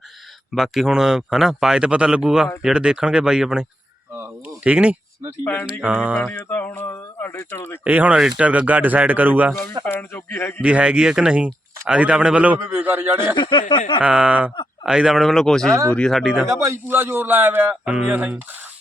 ਬਾਕੀ ਹੁਣ ਹਨਾ ਪਾਏ ਤੇ ਪਤਾ ਲੱਗੂਗਾ ਜਿਹੜੇ ਦੇਖਣਗੇ ਬਾਈ ਆਪਣੇ। ਆਹੋ। ਠੀਕ ਨਹੀਂ ਨਾ ਠੀਕ ਹੈ ਪੈਣੀ ਹਾਂ। ਕਰਨੀ ਪੈਣੀ ਇਹ ਤਾਂ ਹੁਣ ਐਡੀਟਰ ਦੇਖੋ। ਇਹ ਹੁਣ ਐਡੀਟਰ ਗੱਗਾ ਡਿਸਾਈਡ ਕਰੂਗਾ। ਵੀ ਪੈਣ ਜੋਗੀ ਹੈਗੀ। ਵੀ ਹੈਗੀ ਹੈ ਕਿ ਨਹੀਂ? ਅਸੀਂ ਤਾਂ ਆਪਣੇ ਵੱਲੋਂ ਵੀ ਬੇਕਾਰ ਹੀ ਜਾਣੇ ਹਾਂ ਅਸੀਂ ਤਾਂ ਆਪਣੇ ਵੱਲੋਂ ਕੋਸ਼ਿਸ਼ ਪੂਰੀ ਹੈ ਸਾਡੀ ਤਾਂ। ਇਹਦਾ ਭਾਈ ਪੂਰਾ ਜ਼ੋਰ ਲਾਇਆ ਹੋਇਆ ਹੂੰ।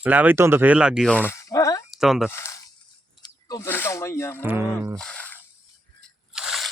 ਲੈ ਬਈ ਧੁੰਦ ਫੇਰ ਲੱਗ ਗਈ ਆਉਣ ਹੈ? ਧੁੰਦ। ਧੁੰਦ ਨੇ ਤਾਂ ਆਉਣਾ ਹੀ ਆ ਹੁਣ। ਹੂੰ।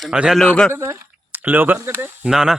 ਚੰਗੇ ਅੱਛਾ, ਲੋਕ-? ਲੋਕ ਨਾ ਨਾ।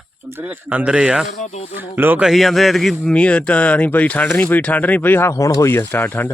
ਅੰਦਰ ਹੀ ਹੀ ਆ। ਹੋ ਲੋਕ ਕਹੀ ਜਾਂਦੇ ਐਤਕੀ ਮੀਂਹ ਤਾਂ ਨਹੀਂ ਪਈ ਠੰਡ ਨਹੀਂ ਪਈ ਠੰਡ ਨਹੀਂ ਪਈ ਹਾਂ ਹੁਣ ਹੋਈ ਆ ਸਟਾਰਟ ਠੰਡ।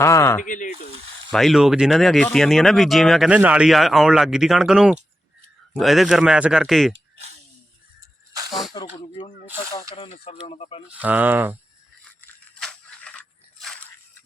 ਹਾਂ। ਭਾਈ ਲੋਕ ਜਿਨ੍ਹਾਂ ਦੀਆਂ ਗੇਤੀਆਂ ਦੀਆਂ ਨਾ ਬੀਜੀਆਂ ਕਹਿੰਦੇ ਨਾਲੀ ਆਉਣ ਲੱਗ ਗਈ ਦੀ ਕਣਕ ਨੂੰ। ਇਹਦੇ ਗਰਮੈਸ਼ ਕਰਕੇ। ਕਣਕ ਰੁਕ ਜੂਗੀ ਹੁਣ ਨਹੀਂ ਤਾਂ ਕਣਕ ਨੇ ਨਿਸਰ ਜਾਣਾ ਤਾਂ ਪਹਿਲਾਂ ਹਾਂ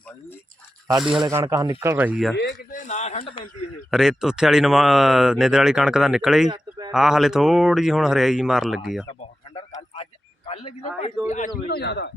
ਭਾਈ ਸਾਡੀ ਹਲੇ ਕਣਕ ਆਹ ਨਿਕਲ ਰਹੀ ਆ। ਇਹ ਕਿਤੇ ਨਾ ਠੰਡ ਪੈਂਦੀ ਇਹ। ਰੇਤ ਉੱਥੇ ਵਾਲੀ ਨਵਾਂ ਨੇਦਰ ਵਾਲੀ ਕਣਕ ਦਾ ਨਿਕਲੇ ਹੀ। ਆ ਹਲੇ ਥੋੜੀ ਜਿਹੀ ਹੁਣ ਹਰਿਆਈ ਮਾਰ ਲੱਗੀ ਆ। ਤਾਂ ਬਹੁਤ ਠੰਡਾ ਕੱਲ ਅੱਜ ਜ਼ਿਆਦਾ।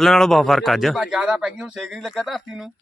ਨਾਲੋਂ ਬਹੁਤ ਫ਼ਰਕ ਅੱਜ। ਬਸ ਜ਼ਿਆਦਾ ਪੈ ਗਈ ਹੁਣ ਸੇਕ ਨਹੀਂ ਲੱਗਾ ਧਰਤੀ ਨੂੰ।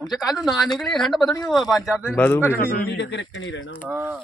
ਹੁਣ ਜੇ ਕੱਲ ਨੂੰ ਨਾ ਨਿਕਲੀ ਠੰਡ ਵਧਣੀ ਹੋਵੇ ਪੰਜ ਚਾਰ ਦਿਨ। ਵਧੂਗੀ। ਘਟਣੀ ਨਹੀਂ ਨਹੀਂ। ਤੇ ਕਿਰਕਣੀ ਰਹਿਣਾ ਹਾਂ।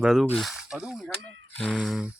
ਵਧੂਗੀ। ਵਧੂਗੀ ਠੰਡ। ਹੂੰ।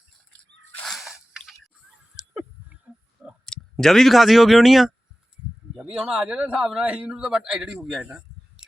ਜਵੀ ਵੀ ਖਾਸੀ ਹੋ ਗਈ ਹੋਣੀ ਆ? ਜਬੀ ਹੁਣ ਆ ਜਿਹੜੇ ਹਿਸਾਬ ਨਾਲ ਹੀ ਨੂੰ ਤਾਂ ਬਟ ਐਡੜੀ ਹੋ ਗਿਆ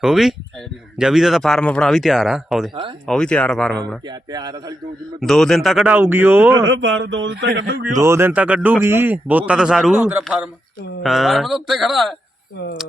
ਹੋ ਗਈ? ਐਡੜੀ ਹੋ ਗਈ। ਜਵੀ ਦਾ ਤਾਂ ਫਾਰਮ ਆਪਣਾ ਵੀ ਤਿਆਰ ਆ ਉਹਦੇ। ਹਾਂ? ਉਹ ਵੀ ਤਿਆਰ ਆ ਫਾਰਮ ਆਪਣਾ। ਕਿਆ ਤਿਆਰ ਆ ਸਾਲੀ ਦੋ ਦਿਨ ਮੈਂ ਦੋ ਦਿਨ ਤਾਂ ਕਢਾਊਗੀ ਉਹ। ਬਾਰ ਦੋ ਦਿੱਤਾ ਕੱਢੂਗੀ ਦੋ ਦਿਨ ਤਾਂ ਕੱਢੂਗੀ ਬੋਤਾ ਤਾਂ ਸਾਰੂ। ਤੇਰਾ ਫਾਰਮ। ਹਾਂ। ਫਾਰਮ ਤਾਂ ਉੱਥੇ ਖੜਾ ਹੈ।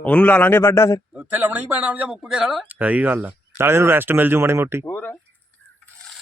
ਉਹਨੂੰ ਲਾ ਲਾਂਗੇ ਵਾਢਾ ਫਿਰ। ਉੱਥੇ ਲਾਉਣਾ ਹੀ ਪੈਣਾ ਹੁਣ ਜਾਂ ਮੁੱਕ ਕੇ ਖੜਾ। ਸਹੀ ਗੱਲ ਆ। ਨਾਲੇ ਇਹਨੂੰ ਰੈਸਟ ਮਿਲ ਜੂ ਮਾੜੀ ਮੋਟੀ। ਹੋਰ?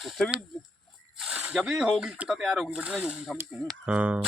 ਉੱਥੇ ਵੀ ਜਬੀ ਹੋਗੀ ਇੱਕ ਤਾਂ ਤਿਆਰ ਹੋਗੀ ਵੱਢਣਾ ਹੋਗੀ ਸਮਝ ਤੂੰ। ਹਾਂ।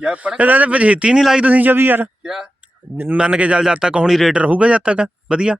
ਜੇ ਪੜੇ ਇਹਦਾ ਤੇ ਬਜੇਤੀ ਨਹੀਂ ਲਾਈ ਤੁਸੀਂ ਜਵੀ ਯਾਰ। ਕਿਆ? ਮੰਨ ਕੇ ਚੱਲ ਜਦ ਤੱਕ ਹੁਣੀ ਰੇਟ ਰਹੂਗਾ ਜਦ ਤੱਕ? ਵਧੀਆ।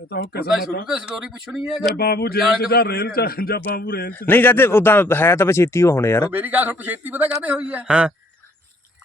ਇਹ ਤਾਂ ਉਹ ਉਹਦਾ ਕਿਸਮਤ ਸ਼ੁਰੂ ਤੋਂ ਸਟੋਰੀ ਪੁੱਛਣੀ ਹੈ ਜਾਂ ਬਾਬੂ ਜੇਲ੍ਹ ਚ ਜਾਂ ਰੇਲ ਚ ਜਾਂ ਬਾਬੂ ਰੇਲ ਚ। ਨਹੀਂ ਜਦ ਉਦਾਂ ਹੈ ਤਾਂ ਬਛੇਤੀ ਉਹ ਹੋਣੇ ਯਾਰ। ਮੇਰੀ ਗੱਲ ਸੁਣ ਪਛੇਤੀ ਪਤਾ ਕਾਤੇ ਹੋਈ ਹੈ? ਹਾਂ।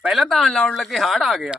ਪਹਿਲਾਂ ਧਾਨ ਲਾਉਣ ਲੱਗੇ ਹਾੜ ਆ ਗਿਆ।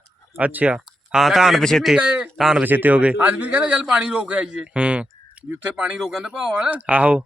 ਅੱਛਾ। ਹਾਂ ਧਾਨ ਪਛੇਤੇ ਧਾਨ ਪਛੇਤੇ ਹੋ ਗਏ। ਅੱਜ ਵੀ ਕਹਿੰਦੇ ਚੱਲ ਪਾਣੀ ਰੋਕ ਆਈਏ। ਹੂੰ। ਵੀ ਉੱਥੇ ਪਾਣੀ ਰੋਕਣ ਦੇ ਆ ਨਾ। ਆਹੋ।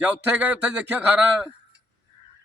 ਜਾਂ ਉੱਥੇ ਗਏ ਉੱਥੇ ਦੇਖਿਆ ਖਾਰਾ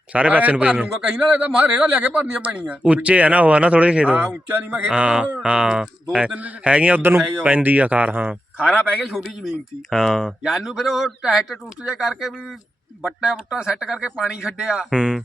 ਸਾਰੇ ਪਾਸੇ ਨੂੰ ਭਰ ਪਈ ਨੇ ਲੂੰਗਾ ਕਹੀਂ ਤਾਂ ਮਾਂ ਰੇੜਾ ਲਿਆ ਕੇ ਭਰਨੀਆਂ ਪੈਣੀਆਂ। ਉੱਚੇ ਆ ਨਾ ਉਹ ਆ ਨਾ ਥੋੜੇ ਖੇਤ। ਹਾਂ ਉੱਚਾ ਨਹੀਂ ਮੈਂ ਖੇਤ ਹਾਂ ਹਾਂ। ਦੋ ਤਿੰਨ ਹੈਗੀਆਂ ਉਧਰ ਨੂੰ। ਪੈਂਦੀ ਆ ਕਾਰ ਹਾਂ। ਖਾਰਾ ਪੈ ਗਿਆ ਛੋਟੀ ਜ਼ਮੀਨ ਸੀ। ਹਾਂ। ਜਾਨੂੰ ਫਿਰ ਉਹ ਟੈਟ ਟੁੱਟ ਜੇ ਕਰਕੇ ਵੀ ਬੱਟਾ ਬੁੱਟਾ ਸੈੱਟ ਕਰਕੇ ਪਾਣੀ ਛੱਡਿਆ। ਹੂੰ।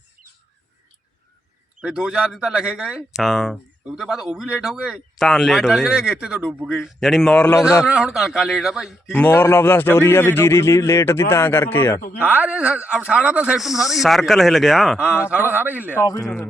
ਫਿਰ ਦੋ ਚਾਰ ਦਿਨ ਤਾਂ ਲਗੇ ਗਏ। ਹਾਂ। ਉਸ ਤੋਂ ਬਾਅਦ ਉਹ ਵੀ ਲੇਟ ਹੋ ਗਏ। ਧਾਨ ਲੇਟ ਹੋ ਗਏ। ਜਿਹੜੇ ਗੇਤੇ ਤੋਂ ਡੁੱਬ ਗਏ। ਜਾਨੀ ਮੋਰਲੌਫ ਦਾ ਉਹਦੇ ਨਾਲ ਹੁਣ ਕਣਕਾਂ ਲੇਟ ਆ ਭਾਈ। ਨੀ? ਮੋਰਲੌਫ ਦਾ ਸਟੋਰੀ ਆ ਵੀ ਜੀਰੀ ਲੇਟ ਦੀ ਤਾਂ ਕਰਕੇ ਆ। ਸਾਰੇ ਸ- ਅਬ ਸਾਡਾ ਤਾਂ ਸਿਸਟਮ ਸਾਰਾ ਹੀ ਸਰਕਲ ਹਿਲ ਗਿਆ। ਹਾਂ ਸਾਡਾ ਸਾਰਾ ਹੀ। ਹਿੱਲਿਆ ਦੇ ਦੇ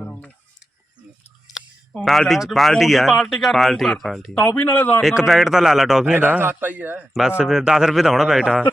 ਪਾਰਟੀ ਪਾਰਟੀ ਆ। ਪਾਰਟੀ ਪਾਰਟੀ ਟੌਫੀ ਨਾਲੇ ਇੱਕ ਪੈਕਟ ਤਾਂ ਲਾ ਲਾ ਟੌਫੀਆਂ ਦਾ। ਬਸ ਫਿਰ 10 ਰੁਪਏ ਦਾ ਹੋਣਾ ਪੈਕਟ ਆ।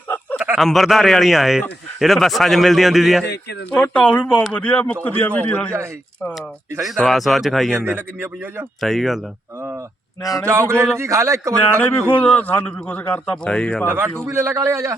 ਅੰਬਰਧਾਰੇ ਵਾਲੀਆਂ ਇਹ ਜਿਹੜੇ ਬੱਸਾਂ 'ਚ ਮਿਲਦੀਆਂ ਹੁੰਦੀਆਂ। ਸੀ ਉਹ ਟੌਫੀ ਬਹੁਤ ਵਧੀਆ ਮੁੱਕਦੀਆਂ ਵੀ ਨਹੀਂ। ਹਾਂ। ਸਵਾਦ ਸਵਾਦ ਚ ਖਾਈ ਜਾਂਦਾ। ਦੇਖ ਲੈ ਕਿੰਨੀਆਂ ਪਈਆਂ ਜਾਂ? ਸਹੀ ਗੱਲ ਆ। ਹਾਂ। ਨਿਆਣੇ ਵੀ ਜੀ ਖਾ ਲੈ ਇੱਕ ਵਾਰ। ਨਿਆਣੇ ਵੀ ਖੁਦ ਸਾਨੂੰ ਵੀ ਖੁਦ ਕਰਤਾ ਬਹੁਤ ਸਹੀ ਗੱਲ ਆ। ਲਗਾ ਤੂੰ ਵੀ ਲੈ ਲੈ ਕਾਲੇ ਆ ਜਾ।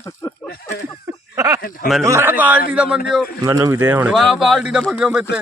ਮੈਨੂੰ ਬਾਲਟੀ ਦਾ ਮੰਗਿਓ। ਮੈਨੂੰ ਵੀ ਦੇ ਹੁਣ। ਦੁਬਾਰਾ ਬਾਲਟੀ ਦਾ ਮੰਗਿਓ ਮੇਤੇ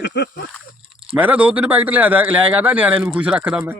ਮੈਂ ਤਾਂ ਦੋ ਤਿੰਨ ਪੈਕਟ ਲਿਆ ਦਾ ਲਿਆ ਕਰਦਾ ਨਿਆਣੇ ਨੂੰ ਖੁਸ਼ ਰੱਖਦਾ ਮੈਂ।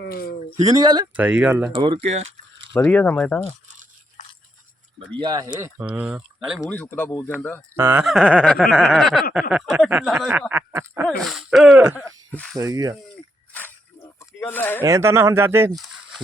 ਠੀਕ ਨਹੀਂ ਗੱਲ? ਸਹੀ ਗੱਲ ਆ। ਹੋਰ ਕੀ ਆ? ਵਧੀਆ ਸਮਝ ਤਾਂ। ਵਧੀਆ ਇਹ। ਹਾਂ। ਨਾਲੇ ਮੂੰਹ ਨਹੀਂ ਸੁੱਕਦਾ ਬੋਲ ਜਾਂਦਾ ਹਾਂ। ਸਹੀ ਆ। ਕੀ ਗੱਲ ਹੈ ਐਂ ਤਾਂ ਨਾ ਹੁਣ ਚਾਚੇ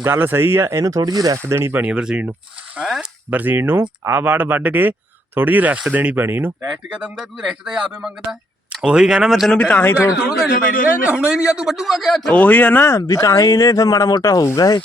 ਗੱਲ ਸਹੀ ਆ ਇਹਨੂੰ ਥੋੜੀ ਜਿਹੀ ਰੈਸਟ ਦੇਣੀ ਪੈਣੀ ਆ ਬਰਸੀਨ ਨੂੰ। ਹੈ? ਬਰਸੀਨ ਨੂੰ ਆਹ ਵਾੜ ਵੱਢ ਕੇ ਥੋੜੀ ਜਿਹੀ ਰੈਸਟ ਦੇਣੀ ਪੈਣੀ ਇਹਨੂੰ। ਰੈਸਟ ਕੇ ਦਊਂਗਾ? ਤੂੰ ਰੈਸਟ ਤਾਂ ਆਪੇ ਮੰਗਦਾ। ਉਹੀ ਕਹਿੰਦਾ ਮੈਂ ਤੈਨੂੰ ਵੀ ਤਾਂ ਹੀ ਥੋੜਾ ਪੈਣੀ ਹੈ ਹੁਣੇ ਨਹੀਂ ਆ ਤੂੰ ਵੱਡੂਗਾ ਕਿਆ ਇੱਥੇ? ਉਹੀ ਆ ਨਾ ਵੀ ਤਾਂ ਹੀ ਇਹਨੇ ਫਿਰ ਮਾੜਾ ਮੋਟਾ ਹੋਊਗਾ ਇਹ।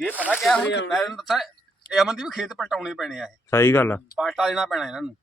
ਇਹ ਪਤਾ ਕਿਆ ਹੁਣ ਮੈਂ ਤੈਨੂੰ ਦੱਸਾਂ ਇਹ ਅਮਨ ਦੀ ਵੀ ਖੇਤ ਪਲਟਾਉਣੇ ਪੈਣੇ ਆ ਇਹ। ਸਹੀ ਗੱਲ ਆ। ਪਾਲਟਾ ਦੇਣਾ ਪੈਣਾ ਇਹਨਾਂ ਨੂੰ।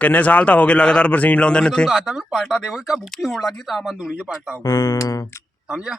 ਕਿੰਨੇ ਸਾਲ ਤਾਂ ਹੋ ਗਏ ਲਗਾਤਾਰ ਬਰਸੀਨ ਲਾਉਂਦੇ ਨੇ ਇੱਥੇ? ਦੱਸਦਾ ਮੈਨੂੰ ਪਾਲਟਾ ਦੇਵੋ ਇੱਕ ਬੁੱਟੀ ਹੋਣ ਲੱਗੀ ਤਾਂ ਬੰਦ ਹੋਣੀ ਜੇ ਪਾਲਟਾ ਹੂੰ। ਸਮਝਿਆ?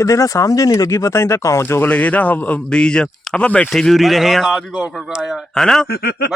ਇਹ ਦੇਖ ਲਾ ਸਮਝ ਨਹੀਂ ਲੱਗੀ ਪਤਾ ਨਹੀਂ ਤਾਂ ਕੌਂ ਚੁਗ ਲਗੇ ਇਹਦਾ ਹ- ਬੀਜ। ਆਪਾਂ ਬੈਠੇ ਵੀ ਉਰੀ ਰਹੇ ਆ ਖਾਦ ਵੀ ਗੌਰ ਕਰਾਇਆ। ਹੈਨਾ?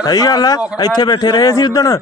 ਸਹੀ ਗੱਲ ਆ। ਇੱਥੇ ਬੈਠੇ ਰਹੇ ਸੀ ਉਦਣ।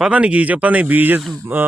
ਪਤਾ ਨਹੀਂ ਕੀ ਚ ਪਤਾ ਨਹੀਂ ਬੀਜ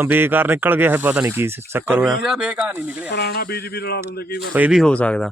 ਬੇਕਾਰ ਨਿਕਲ ਗਿਆ ਹੈ ਪਤਾ ਨਹੀਂ ਕੀ ਚੱਕਰ ਹੋਇਆ। ਬੀਜ ਬੇਕਾਰ ਨਹੀਂ ਨਿਕਲਿਆ। ਪੁਰਾਣਾ ਬੀਜ ਵੀ ਰਲਾ ਦਿੰਦੇ ਕਈ ਵਾਰ। ਕੋਈ ਵੀ ਹੋ ਸਕਦਾ।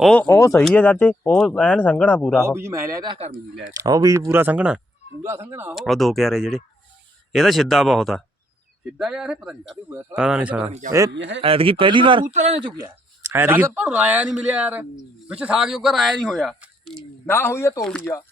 ਉਹ ਉਹ ਸਹੀ ਹੈ ਚਾਚੇ ਉਹ ਐਨ ਸੰਘਣਾ ਪੂਰਾ ਉਹ ਉਹ। ਬੀਜ ਮੈਂ ਲਿਆ ਤਾਂ ਕਰ ਨਹੀਂ ਲਿਆ ਉਹ ਬੀਜ ਪੂਰਾ ਸੰਘਣਾ। ਪੂਰਾ ਸੰਘਣਾ ਉਹ। ਉਹ ਦੋ ਕਿਆਰੇ ਜਿਹੜੇ। ਇਹਦਾ ਛਿੱਦਾ ਬਹੁਤ ਆ। ਸਿੱਧਾ ਯਾਰ ਇਹ ਪਤਾ ਨਹੀਂ ਕਾਹਦੇ ਹੋਇਆ ਸਾਲਾ। ਪਤਾ ਨਹੀਂ ਸਾਲਾ। ਇਹ ਇਹ ਐਤਕੀ ਪਹਿਲੀ ਵਾਰ। ਕਬੂਤਰਾਂ ਨੇ ਚੁੱਕਿਆ। ਐਤਕੀ ਜਦ ਪਰ ਰਾਇਆ ਨਹੀਂ ਮਿਲਿਆ ਯਾਰ। ਵਿੱਚ ਸਾਗ ਜੋਗਾ ਰਾਇਆ ਨਹੀਂ ਹੋਇਆ। ਨਾ ਹੋਈ ਇਹ ਤੋੜੀ ਆ।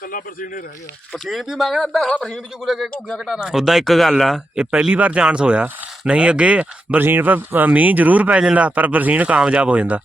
ਕੱਲਾ ਪਰਸੀਨੇ ਰਹਿ ਗਿਆ। ਪਸੀਨ ਵੀ ਮੈਂ ਕਹਿੰਦਾ ਅੱਧਾ ਸਾਲਾ ਪਸੀਨ ਵੀ ਚੁਗ ਲੈ ਕੇ ਘੁੱਗੀਆਂ ਘਟਾਣਾ ਹੈ ਉਦਾਂ ਇੱਕ ਗੱਲ ਆ ਇਹ ਪਹਿਲੀ ਵਾਰ ਚਾਂਸ ਹੋਇਆ। ਨਹੀਂ ਅੱਗੇ ਬਰਸੀਨ ਪਰ ਅ, ਮੀਂਹ ਜ਼ਰੂਰ ਪੈ ਜਾਂਦਾ ਪਰ ਬਰਸੀਨ ਕਾਮਯਾਬ ਹੋ ਜਾਂਦਾ।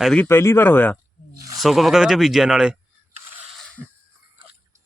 ਐਤਕੀ ਪਹਿਲੀ ਵਾਰ ਹੋਇਆ। ਸੁੱਕ ਪੱਕ ਵਿੱਚ ਬੀਜਿਆ ਨਾਲੇ।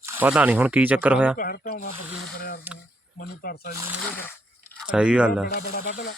ਪਤਾ ਨਹੀਂ ਹੁਣ ਕੀ ਚੱਕਰ ਹੋਇਆ। ਘਰ ਤਾਂ ਆਉਣਾ ਪਰਸੀਨੇ ਪਰ ਯਾਰ ਤੂੰ ਮੈਨੂੰ ਤਰਸ ਆਈ ਮੈਨੂੰ ਇਹਦੇ ਪਰ ਸਹੀ ਗੱਲ ਆ। ਬੜਾ ਬੜਾ ਵੱਢ ਲਾ।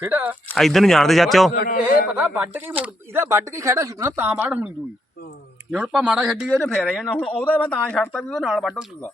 ਕਿਹੜਾ? ਇਧਰ ਨੂੰ ਜਾਣਦੇ ਚਾਚੋ। ਇਹ ਪਤਾ ਵੱਢ ਕੇ ਹੀ ਮੁੜ ਇਹਦਾ ਵੱਢ ਕੇ ਖੜਾ ਛੁੱਟਣਾ ਤਾਂ ਵੱਢ ਹੋਣੀ ਦੂਈ ਜੇ ਹੁਣ ਆਪਾਂ ਮਾੜਾ ਛੱਡੀ ਇਹਨੇ ਫੇਰ ਜਾਣਾ। ਹੁਣ ਉਹਦਾ ਮੈਂ ਤਾਂ ਛੱਡਤਾ ਵੀ ਉਹਦੇ ਨਾਲ ਵੱਢ ਹੋ ਜੂਗਾ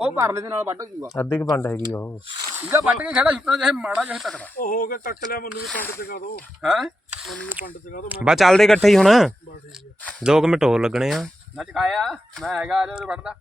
ਉਹ ਕਰਲੇ ਦੇ ਨਾਲ ਵੱਢ ਹੋ ਜੂਗਾ ਅੱਧੀ ਕੁ ਪੰਡ ਹੈਗੀ ਉਹ। ਇਹਦਾ ਵੱਢ ਕੇ ਖੜਾ ਛੁੱਟਣਾ ਚਾਹੇ ਮਾੜਾ ਚਾਹੇ ਤਕੜਾ। ਉਹ ਹੋ ਗਿਆ ਕੱਟ ਲਿਆ ਮੈਨੂੰ ਵੀ ਪੰਡ ਚਗਾ ਦੋ ਹੈ? ਮੈਨੂੰ ਵੀ ਪੰਡ ਚਗਾ ਦੋ ਮੈਂ ਬਾ ਚੱਲਦੇ ਇਕੱਠੇ ਹੀ ਹੁਣ। ਠੀਕ ਹੈ ਦੋ ਕੁ ਮਿੰਟ ਹੋਰ ਲੱਗਣੇ ਆ। ਨਾ ਚਕਾਇਆ ਮੈਂ ਹੈਗਾ ਆ ਉਹਦੇ ਵੱਢਦਾ।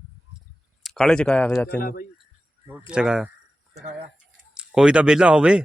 ਕਾਲੇ ਚਕਾਇਆ ਫਿਰ ਚਾਚੇ ਨੂੰ? ਚਕਾਇਆ। ਚਕਾਇਆ। ਕੋਈ ਤਾਂ ਵਿਹਲਾ ਹੋਵੇ।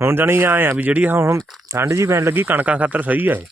ਹੁਣ ਜਾਣੀ ਆਏ ਆ ਵੀ ਜਿਹੜੀ ਆਹ ਹੁਣ ਠੰਡ ਜੀ ਪੈਣ ਲੱਗੀ ਕਣਕਾਂ ਖਾਤਰ ਸਹੀ ਆ ਇਹ।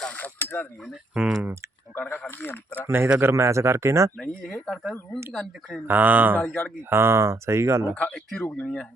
ਤਾਂ ਪਿਛੜਾ ਨਹੀਂ ਇਹਨੇ ਹੂੰ। ਕਣਕਾਂ ਖੜ ਗਈਆਂ ਮਿੱਤਰਾ ਨਹੀਂ ਤਾਂ ਗਰਮੈਸ ਕਰਕੇ ਨਾ। ਨਹੀਂ ਇਹ ਕਣਕਾਂ ਦੀ ਗਾਨੀ ਦੇਖਣੇ ਨੂੰ। ਹਾਂ। ਨਾਲੀ ਚੜ ਗਈ। ਹਾਂ ਸਹੀ ਗੱਲ ਆ। ਇੱਥੇ ਰੁਕ ਜਾਣੀਆਂ ਇਹ।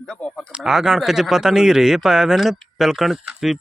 ਇਹਦਾ ਬਹੁਤ ਫ਼ਰਕ ਪੈਣਾ। ਆ ਕਣਕ ਚ ਪਤਾ ਨਹੀਂ ਰੇ ਪਾਇਆ ਵੇ ਇਹਨਾਂ ਨੇ ਪਿਲਕਣ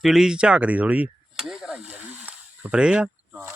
ਪੀਲੀ ਝਾਕਦੀ ਥੋੜੀ ਜੀ ਸਪਰੇ ਕਰਾਈ ਆ ਜੀ ਸਪਰੇ ਆ?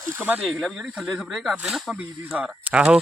ਇੱਕ ਮੈਂ ਦੇਖ ਲਿਆ ਵੀ ਜਿਹੜੀ ਥੱਲੇ ਸਪਰੇ ਕਰਦੇ ਨਾ ਆਪਾਂ ਬੀਜ ਦੀ ਸਾਰ। ਆਹੋ।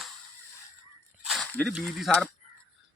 ਜਿਹੜੀ ਬੀਜ ਦੀ ਸਾਰ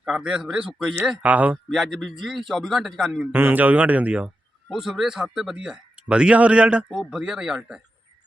ਕਰਦੇ ਆ ਸਪਰੇ ਸੁੱਕੇ ਹੀ ਏ ਆਹੋ। ਵੀ ਅੱਜ ਬੀਜੀ 24 ਘੰਟੇ ਚ ਕਰਨੀ ਹੁੰਦੀ ਹੂੰ ਆ 24 ਘੰਟੇ ਹੁੰਦੀ ਆ ਉਹ। ਸਪਰੇ ਸਭ ਤੋਂ ਵਧੀਆ ਹੈ। ਵਧੀਆ ਹੋ ਰਿਜ਼ਲਟ ਉਹ ਵਧੀਆ ਰਿਜ਼ਲਟ ਹੈ।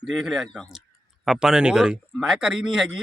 ਦੇਖ ਲਿਆ ਅੱਜ ਤਾਂ ਹੁਣ ਆਪਾਂ ਨੇ ਨਹੀਂ ਕਰੀ। ਮੈਂ ਕਰੀ ਨਹੀਂ ਹੈਗੀ।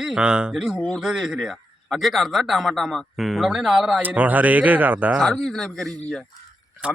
ਜਿਹੜੀ ਹੋਰ ਦੇ ਦੇਖ ਲਿਆ। ਅੱਗੇ ਕਰਦਾ ਟਾਮਾ ਟਾਮਾ ਹੁਣ ਆਪਣੇ ਨਾਲ ਰਾਜੇ ਨੇ ਹੁਣ ਹਰੇਕ ਹੈ, ਕਰਦਾ। ਸਰਬਜੀਤ ਨੇ ਵੀ ਕਰੀ ਵੀ ਹੈ।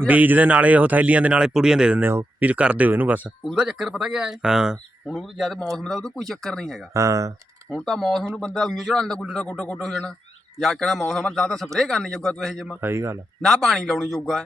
ਬੀਜ ਦੇ ਨਾਲੇ ਉਹ ਥੈਲੀਆਂ ਦੇ ਨਾਲੇ ਪੁੜੀਆਂ ਦੇ ਦਿੰਦੇ ਉਹ। ਵੀਰ ਕਰਦੇ ਹੋ ਇਹਨੂੰ ਬਸ। ਉਹਦਾ ਚੱਕਰ ਪਤਾ ਕੀ ਹੈ? ਹਾਂ। ਹੁਣ ਉਹ ਜਦ ਮੌਸਮ ਦਾ ਉਹਦਾ ਕੋਈ ਚੱਕਰ ਨਹੀਂ ਹੈਗਾ। ਹਾਂ। ਹੁਣ ਤਾਂ ਮੌਸਮ ਨੂੰ ਬੰਦਾ ਉਈਓ ਚੜਾ ਲੈਂਦਾ ਗੁੱਡਾ ਗੋਡਾ ਗੋਡਾ ਹੋ ਜਾਣਾ। ਜਾਂ ਕਿਹੜਾ ਮੌਸਮ ਆ ਜਾਂ ਤਾਂ ਸਪਰੇਅ ਕਰਨੀ ਜੋਗਾ ਤੂੰ ਇਹ ਜਿਹਾ ਸਹੀ ਗੱਲ ਆ। ਨਾ ਪਾਣੀ ਲਾਉਣੀ ਜੋਗਾ।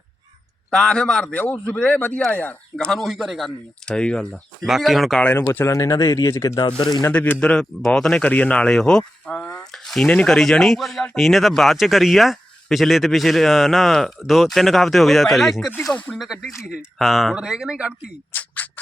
ਤਾਂ ਫੇ ਮਾਰਦੇ ਆ ਉਹ ਸਪਰੇਅ ਵਧੀਆ ਯਾਰ ਗਾਹਾਂ ਨੂੰ ਉਹੀ ਕਰੇ ਕਰਨੀ ਸਹੀ ਗੱਲ ਆ। ਬਾਕੀ? ਹੁਣ ਕਾਲੇ ਨੂੰ ਪੁੱਛ ਲੈਣੇ ਇਹਨਾਂ ਦੇ ਏਰੀਆ 'ਚ ਕਿੱਦਾਂ ਉਧਰ ਇਹਨਾਂ ਦੇ ਵੀ ਉਧਰ ਬਹੁਤ ਨੇ ਕਰੀ ਆ ਨਾਲੇ ਉਹ। ਹਾਂ। ਇਹਨੇ ਨਹੀਂ ਕਰੀ ਜਾਣੀ ਇਹਨੇ ਤਾਂ ਬਾਅਦ 'ਚ ਕਰੀ ਆ ਪਿਛਲੇ ਤੇ ਪਿਛਲੇ ਅਹ, ਨਾ ਦੋ ਤਿੰਨ ਕੁ ਹਫ਼ਤੇ ਹੋ ਗਏ ਜਦ ਪਹਿਲਾਂ ਕਰੀ ਸੀ। ਇੱਕ ਅੱਧੀ ਕੰਪਨੀ ਨੇ ਕੱਢੀ ਸੀ ਇਹ। ਹਾਂ। ਹੁਣ ਰੇਕ ਨਹੀਂ ਕੱਢਤੀ।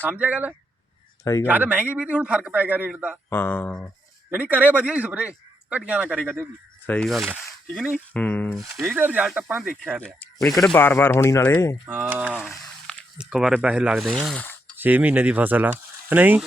ਸਮਝਿਆ ਗੱਲ? ਸਹੀ ਜਦ ਗੱਲ ਮਹਿੰਗੀ ਵੀ ਤੀ ਹੁਣ ਫ਼ਰਕ ਪੈ ਗਿਆ ਰੇਟ ਦਾ। ਹਾਂ। ਜਿਹੜੀ ਕਰੇ ਵਧੀਆ ਹੀ ਸਪਰੇਅ ਘਟੀਆਂ ਨਾ ਕਰੇ ਕਦੇ ਵੀ। ਸਹੀ ਗੱਲ ਆ। ਠੀਕ ਨਹੀਂ? ਹੂੰ। ਇਹਦਾ ਰਿਜ਼ਲਟ ਆਪਾਂ ਨੇ ਦੇਖਿਆ ਰਿਹਾ ਇਹ ਕਿਹੜੇ ਬਾਰ-ਬਾਰ ਹੋਣੀ ਨਾਲੇ? ਹਾਂ। ਇੱਕ ਵਾਰੇ ਪੈਸੇ ਲੱਗਦੇ ਆ। 6 ਮਹੀਨੇ ਦੀ ਫਸਲ ਆ। ਨਹੀਂ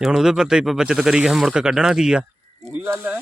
ਜੇ ਹੁਣ ਉਹਦੇ ਪੱਤੇ ਹੀ ਬਚਤ ਕਰੀ ਗਏ ਮੁੜ ਕੇ ਕੱਢਣਾ ਕੀ ਆ? ਉਹੀ ਗੱਲ ਹੈ।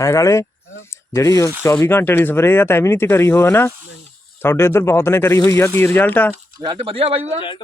ਹੈ ਗਾਲੇ ਜਿਹੜੀ ਉਹ 24 ਘੰਟੇ ਵਾਲੀ ਸਪਰੇਅ ਆ ਤੈਂ ਵੀ ਨਹੀਂ ਤੇ ਕਰੀ ਹੋ ਨਾ? ਤੁਹਾਡੇ ਉਧਰ ਬਹੁਤ ਨੇ ਕਰੀ ਹੋਈ ਆ। ਕੀ ਰਿਜ਼ਲਟ ਆ? ਰਿਜ਼ਲਟ ਵਧੀਆ ਬਾਈ ਉਹਦਾ? ਰਿਜ਼ਲਟ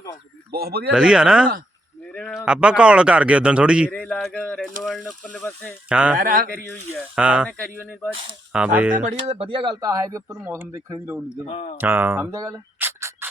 ਬਹੁਤ ਵਧੀਆ। ਵਧੀਆ ਨਾ? ਮੇਰੇ ਨਾਲ ਆਪਾਂ ਕਾਲ ਕਰ ਗਏ ਉਦੋਂ ਥੋੜੀ ਜੀ ਮੇਰੇ ਲਾਗ ਰੈਨੋਵਲ ਨੇ ਉੱਪਰਲੇ ਪਾਸੇ ਹਾਂ। ਯਾਰ ਕਰੀ ਹੋਈ ਹੈ। ਹਾਂ। ਮੈਂ ਕਰੀ ਹੋਣੀ ਬਸ। ਹਾਂ ਸਭ ਬੇ ਤੋਂ ਬੜੀ ਵਧੀਆ ਗੱਲ ਤਾਂ ਹੈ ਵੀ ਆਪਾਂ ਨੂੰ ਮੌਸਮ ਦੇਖਣ ਦੀ ਲੋੜ ਨਹੀਂ ਹਾਂ। ਹਾਂ। ਸਮਝਿਆ ਗੱਲ?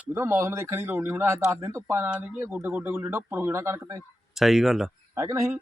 ਉਹਦਾ ਮੌਸਮ ਦੇਖਣ ਦੀ ਲੋੜ ਨਹੀਂ ਹੁਣ ਇਹ 10 ਦਿਨ ਧੁੱਪਾਂ ਨਾ ਨਹੀਂ ਗੋਡੇ ਗੋਡੇ ਗੁੱਲੇ ਉੱਪਰ ਹੋ ਜਾਣਾ ਕਣਕ ਤੇ। ਸਹੀ ਗੱਲ ਆ। ਹੈ ਕਿ ਨਹੀਂ?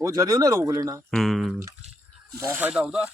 ਉਹ ਜਦੇ ਉਹਨੇ ਰੋਕ ਲੈਣਾ। ਹੂੰ। ਬਹੁਤ ਫਾਇਦਾ ਉਹਦਾ।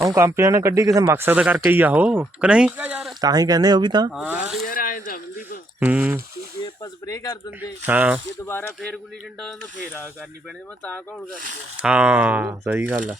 ਉਹ ਕੰਪਨੀਆਂ ਨੇ ਕੱਢੀ ਕਿਸੇ ਮਕਸਦ ਕਰਕੇ ਹੀ ਆ ਉਹ ਕਿ ਨਹੀਂ? ਠੀਕ ਆ ਯਾਰ। ਤਾਂ ਹੀ ਕਹਿੰਦੇ ਉਹ ਵੀ ਤਾਂ। ਹਾਂ। ਜਦ ਯਾਰ ਆਏ ਤਾਂ ਮਨਦੀਪ ਹੂੰ। ਕਿ ਜੇ ਆਪਾਂ ਸਪਰੇਅ ਕਰ ਦਿੰਦੇ ਹਾਂ। ਜੇ ਦੁਬਾਰਾ ਫੇਰ ਗੁੱਲੀ ਡੰਡਾ ਹੁੰਦਾ ਫੇਰ ਆ ਕਰਨੀ ਪੈਣੀ ਮੈਂ ਤਾਂ ਕੌਣ ਕਰਦੀ ਹਾਂ ਸਹੀ ਗੱਲ ਆ।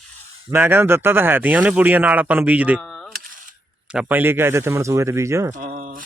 ਮੈਂ ਕਹਿੰਦਾ ਦਿੱਤਾ ਤਾਂ ਹੈ ਤੀਆਂ ਉਹਨੇ ਪੁੜੀਆਂ ਨਾਲ ਆਪਾਂ ਨੂੰ ਬੀਜ ਦੇ ਹਾਂ। ਆਪਾਂ ਹੀ ਲੈ ਕੇ ਆਏ ਤੇ ਇੱਥੇ ਮਨਸੂਹੇ ਤੇ ਬੀਜ। ਹਾਂ।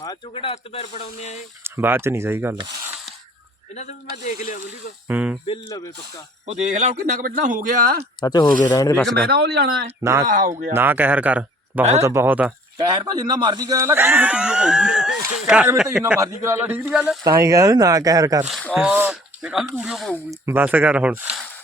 ਬਾਅਦ ਚੋਂ ਕਿਹੜਾ ਹੱਥ ਪੈਰ ਪੜਾਉਂਦੇ ਆ ਇਹ? ਬਾਅਦ ਚ ਨਹੀਂ ਸਹੀ ਗੱਲ ਆ। ਇਹਨਾਂ ਤੋਂ ਵੀ ਮੈਂ ਦੇਖ ਲਿਆ ਮਨਦੀਪ ਹੂੰ। ਬਿੱਲ ਲਵੇ ਪੱਕਾ। ਉਹ ਦੇਖ ਲੈ ਹੁਣ ਕਿੰਨਾ ਕੁ ਵੱਡਾ ਹੋ ਗਿਆ। ਸੱਚ ਹੋ ਗਏ ਰਹਿਣ ਦੇ ਬਸ ਮੈਂ ਤਾਂ ਉਹ ਲਿਆਣਾ ਹੈ। ਨਾ- ਨਾ ਕਹਿਰ ਕਰ। ਬਹੁਤ ਬਹੁਤ ਆ। ਕਹਿਰ ਤਾਂ ਜਿੰਨਾ ਮਰਜ਼ੀ ਕਰਾ ਲੈ ਕੱਲ ਨੂੰ ਵੀਡੀਓ ਪਊਗੀ। ਕਹਿਰ ਵਿੱਚ ਤਾਂ ਜਿੰਨਾ ਮਰਜ਼ੀ ਕਰਾ ਲੈ ਠੀਕ ਨਹੀਂ ਗੱਲ? ਤਾਂ ਹੀ ਕਹਿੰਦਾ ਨਾ ਕਹਿਰ ਕਰ। ਆ ਤੇ ਕੱਲ ਵੀਡੀਓ ਪਊਗੀ। ਬਸ ਕਰ ਹੁਣ।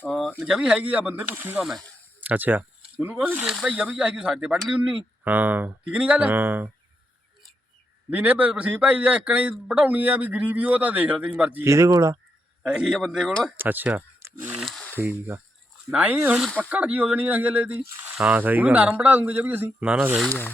ਆ ਜਵੀ ਹੈਗੀ ਆ ਬੰਦੇ ਨੂੰ ਪੁੱਛੂਗਾ ਮੈਂ। ਅੱਛਾ। ਉਹਨੂੰ ਕਹਿੰਦੇ ਦੇਖ ਭਾਈ ਜਵੀ ਚਾਹੀਦੀ ਸਾਡੇ ਵੱਢ ਲਈ ਉਨੀ। ਹਾਂ। ਠੀਕ ਨਹੀਂ ਗੱਲ? ਹਾਂ। ਵੀ ਨੇ ਵਸੀਮ ਭਾਈ ਜੇ ਇੱਕਣੀ ਵਢਾਉਣੀ ਆ ਵੀ ਗਰੀਬੀ ਉਹ ਤਾਂ ਦੇਖ ਲੈ ਤੇਰੀ ਮਰਜ਼ੀ ਕਿਹਦੇ ਕੋਲ ਆ? ਹੈ ਇਹੀ ਆ ਬੰਦੇ ਕੋਲ। ਅੱਛਾ। ਠੀਕ ਆ। ਨਹੀਂ ਹੁਣ ਪੱਕੜ ਜੀ ਹੋ ਜਣੀ ਹਲੇ ਦੀ। ਹਾਂ ਸਹੀ ਉਹਨੂੰ ਗੱਲ। ਨਰਮ ਵਢਾ ਦੂੰਗੇ ਜਵੀ ਅਸੀਂ। ਨਾ ਨਾ ਸਹੀ ਆ।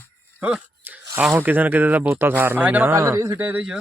ਆ ਹੁਣ ਕਿਸੇ ਨਾ ਕਿਸੇ ਦਾ ਬੋਤਾ ਸਾਰਨਾ ਹੀ ਕੱਲ ਆ। ਰੇ ਸਿੱਟੇ ਇਹਦੇ ਚ।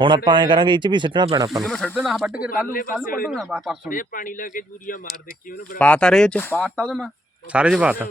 ਹੁਣ ਆਪਾਂ ਐ ਕਰਾਂਗੇ ਇਹ ਚ ਵੀ ਸਿੱਟਣਾ ਪੈਣਾ ਆਪਾਂ ਨੂੰ। ਮੈਂ ਛੱਡ ਦੇਣਾ ਵੱਢ ਕੇ ਕੱਲ ਨੂੰ ਕੱਲ ਨੂੰ ਵੱਢੂਗਾ ਬਾ- ਪਰਸੋਂ। ਇਹ ਪਾਣੀ ਲਾ ਕੇ ਜੂਰੀਆ ਮਾਰ ਦੇਖੀ ਉਹਨੂੰ ਬਰਾ ਪਾਤਾ ਰੇ ਚ? ਪਾਤਾ ਉਹਦੇ ਮੈਂ। ਸਾਰੇ ਚ ਪਾਤਾ?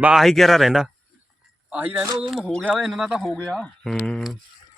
ਬਾ ਆਹੀ ਕਿਹੜਾ ਰਹਿੰਦਾ? ਆਹੀ ਰਹਿੰਦਾ ਉਦੋਂ ਹੋ ਗਿਆ ਇਹਨਾਂ ਤਾਂ ਹੋ ਗਿਆ। ਹੂੰ।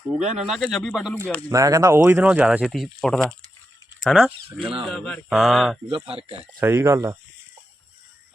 ਹੋ ਗਿਆ ਇਹਨਾਂ ਨਾਲ ਕਿ ਜੱਬੀ ਵੱਢ ਲੂੰਗੇ ਮੈਂ ਕਹਿੰਦਾ ਉਹ ਇਹਦੇ ਨਾਲੋਂ ਜ਼ਿਆਦਾ ਛੇਤੀ ਉੱਠਦਾ। ਹੈਨਾ? ਹਾਂ। ਉਹਦਾ ਫ਼ਰਕ ਹੈ। ਸਹੀ ਗੱਲ ਆ।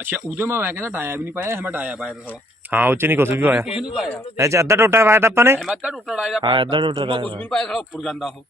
ਅੱਛਾ ਉਹਦੇ ਮੈਂ ਕਹਿੰਦਾ ਡਾਇਆ ਵੀ ਨਹੀਂ ਪਾਇਆ ਇਹ ਮੈਂ ਡਾਇਆ ਪਾਇਆ ਤਾਂ ਸਾਲਾ। ਹਾਂ ਉਹ ਚ ਨਹੀਂ ਕੁਝ ਵੀ ਹੋਇਆ। ਕੁਝ ਨਹੀਂ ਪਾਇਆ। ਇਹ ਚ ਅੱਧਾ ਟੁੱਟਾ ਵਾਇਆ ਤਾਂ ਆਪਾਂ ਨੇ? ਇਹ ਮੈਂ ਤਾਂ ਟੁੱਟਾ ਡਾਇਆ ਹਾਂ, ਅੱਧਾ ਟੁੱਟਾ ਡਾਇਆ ਕੁਝ ਵੀ ਨਹੀਂ ਪਾਇਆ ਸਾਲਾ ਉੱਪਰ ਜਾਂਦਾ ਉਹ।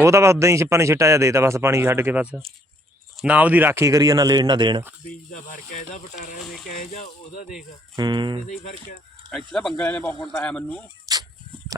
ਉਹ ਤਾਂ ਬਸ ਉਦਾਂ ਹੀ ਛਿੱਪਾ ਨੇ ਛਿੱਟਾ ਜਿਹਾ ਦੇਤਾ ਬਸ ਪਾਣੀ ਛੱਡ ਕੇ ਬਸ। ਨਾ ਉਹਦੀ ਰਾਖੀ ਕਰੀਏ ਨਾ ਲੈਣ ਨਾ ਦੇਣ। ਬੀਜ ਦਾ ਫ਼ਰਕ ਹੈ ਇਹਦਾ ਬਟਾਰਾ ਦੇ ਕੇ ਜਾ ਉਹਦਾ ਦੇਖ। ਹੂੰ। ਇਹਦਾ ਹੀ ਫ਼ਰਕ ਹੈ। ਇੱਥੇ ਤਾਂ ਬੰਗਲੇ ਨੇ ਬਹੁਤ ਟਾਇਆ ਮੈਨੂੰ।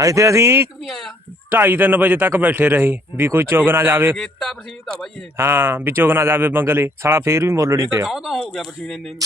ਇੱਥੇ ਅਸੀਂ ਆਇਆ। 2:30 ਵਜੇ ਤੱਕ ਬੈਠੇ ਰਹੇ ਵੀ ਕੋਈ ਚੁਗ ਨਾ ਜਾਵੇ। ਗੇਤਾ ਪ੍ਰਸੀਤ ਆ ਬਾਈ ਇਹ। ਹਾਂ ਵੀ ਚੁਗ ਨਾ ਜਾਵੇ ਬੰਗਲੇ ਸਾਲਾ ਫੇਰ ਵੀ ਮੁੱਲ ਨਹੀਂ ਇਹ ਤਾਂ ਪਿਆ ਤਾਂ ਹੋ ਗਿਆ ਪ੍ਰਸੀਨ ਇੰਨੇ ਨੂੰ।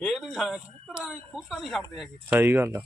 ਇਹ ਵੀ ਖਾਇਆ ਕਬੂਤਰਾਂ ਨੇ ਕਬੂਤਰ ਨਹੀਂ ਛੱਡਦੇ ਹੈਗੇ। ਸਹੀ ਗੱਲ ਆ।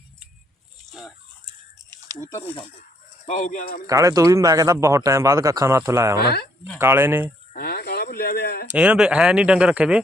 ਕਬੂਤਰ ਨਹੀਂ ਛੱਡਦੇ। ਬਾ ਹੋ ਗਿਆ ਕਾਲੇ ਤੂੰ ਵੀ ਮੈਂ ਕਹਿੰਦਾ ਬਹੁਤ ਟਾਈਮ ਬਾਅਦ ਕੱਖਾਂ ਨੂੰ ਹੱਥ ਲਾਇਆ ਹੁਣ। ਕਾਲੇ ਨੇ। ਹਾਂ ਕਾਲਾ ਭੁੱਲਿਆ ਪਿਆ। ਇਹਨਾਂ ਹੈ ਨਹੀਂ ਡੰਗਰ ਰੱਖੇ ਵੇ।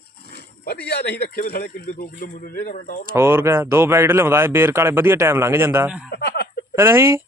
ਵਧੀਆ ਨਹੀਂ ਰੱਖੇ ਵੇ ਥਲੇ ਕਿਲੋ 2 ਕਿਲੋ ਮੁੱਲ ਲੈ ਆਪਣਾ ਟੌਰ ਹੋਰ ਕਿਆ ਦੋ ਪੈਕਟ ਲਿਆਉਂਦਾ ਇਹ ਬੇਰ ਕਾਲੇ ਵਧੀਆ ਟਾਈਮ ਲੰਘ ਜਾਂਦਾ। ਤੇ ਨਹੀਂ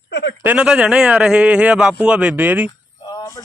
ਤੈਨੂੰ ਤਾਂ ਜਣੇ ਯਾਰ ਇਹ ਇਹ ਆ ਬਾਪੂ ਆ ਬੇਬੇ ਇਹਦੀ। ਆ ਹੁਣ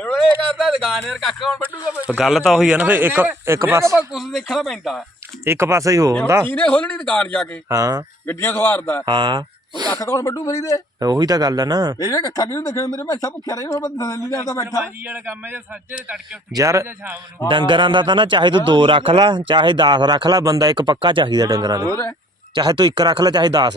ਇਹ ਕਰਦਾ ਗੱਲ ਤਾਂ ਉਹੀ ਆ ਨਾ ਫਿਰ ਇੱਕ ਇੱਕ ਪਾਸ ਕੁਝ ਦੇਖਣਾ ਪੈਂਦਾ। ਇੱਕ ਪਾਸੇ ਹੀ ਹੋ ਹੁੰਦਾ ਇਹਨੇ ਖੋਲਣੀ ਦੁਕਾਨ ਜਾ ਕੇ। ਹਾਂ। ਗੱਡੀਆਂ ਸਵਾਰਦਾ। ਹਾਂ। ਉਹ ਕੱਖ ਕੌਣ ਵੱਢੂ ਫਰੀ ਦੇ ਉਹੀ ਤਾਂ ਗੱਲ ਆ ਨਾ। ਇਹ ਕੱਖਾ ਕਿਉਂ ਦੇਖੇ ਮੇਰੇ ਮੈਂ ਸਭ ਭੁੱਖਿਆ ਰਹੀ ਹੁਣ ਬੰਦਾ ਥੱਲੇ ਜਾਂਦਾ ਬੈਠਾ। ਬਾਜੀ ਵਾਲਾ ਕੰਮ ਹੈ ਜੇ ਸੱਜੇ ਤੜਕੇ ਉੱਠ ਯਾਰ ਕੇ ਸ਼ਾਮ ਨੂੰ। ਡੰਗਰਾਂ ਦਾ ਤਾਂ ਨਾ ਚਾਹੇ ਤੂੰ ਦੋ ਰੱਖ ਲੈ ਚਾਹੇ 10 ਰੱਖ ਲੈ ਬੰਦਾ ਇੱਕ ਪੱਕਾ ਚਾਹੀਦਾ ਡੰਗਰਾਂ ਦੇ। ਹੋਰ? ਹੈ ਚਾਹੇ ਤੂੰ ਇੱਕ ਰੱਖ ਲੈ ਚਾਹੇ 10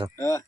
ਹਾਂ।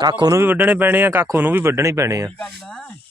ਕੱਖ ਉਹਨੂੰ ਵੀ ਵੱਢਣੇ ਪੈਣੇ ਆ ਕੱਖ ਉਹਨੂੰ ਵੀ ਵੱਢਣੇ ਪੈਣੇ ਆ। ਗੱਲ ਹੈ।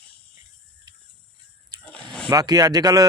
ਬਾਕੀ ਅੱਜ ਕੱਲ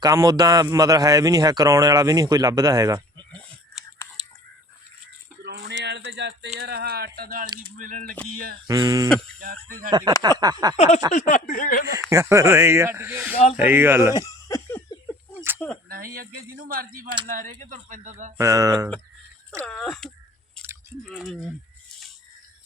ਕੰਮ ਉਦਾਂ ਮਤਲਬ ਹੈ ਵੀ ਨਹੀਂ ਹੈ ਕਰਾਉਣ ਵਾਲਾ ਵੀ ਨਹੀਂ ਕੋਈ ਲੱਭਦਾ ਹੈਗਾ। ਕਰਾਉਣੇ ਵਾਲੇ ਤੇ ਜਾਤੇ ਯਾਰ ਆਹ ਆਟਾ ਦਾਲ ਜੀ ਮਿਲਣ ਲੱਗੀ ਆ। ਹੂੰ। ਜਾਤੇ ਛੱਡ ਕੇ। ਸਹੀ ਆ। ਛੱਡ ਕੇ ਸਹੀ ਗੱਲ ਆ। ਨਹੀਂ ਅੱਗੇ ਜਿਹਨੂੰ ਮਰਜ਼ੀ ਫੜ ਲਾ ਰੇ ਕਿ ਤੁਰ ਪੈਂਦਾ ਤਾਂ ਹਾਂ।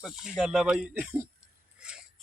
ਪੱਕੀ ਗੱਲ ਆ ਬਾਈ।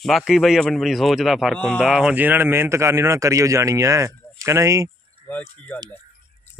ਬਾਕੀ ਬਈ ਆਪਣੀ ਆਪਣੀ ਸੋਚ ਦਾ ਫ਼ਰਕ ਹੁੰਦਾ। ਹੁਣ ਜਿਨ੍ਹਾਂ ਨੇ ਮਿਹਨਤ ਕਰਨੀ ਉਹਨਾਂ ਨੇ ਕਰੀਓ ਜਾਣੀ ਐ। ਕਿ ਨਹੀਂ? ਬਾਕੀ ਗੱਲ ਆ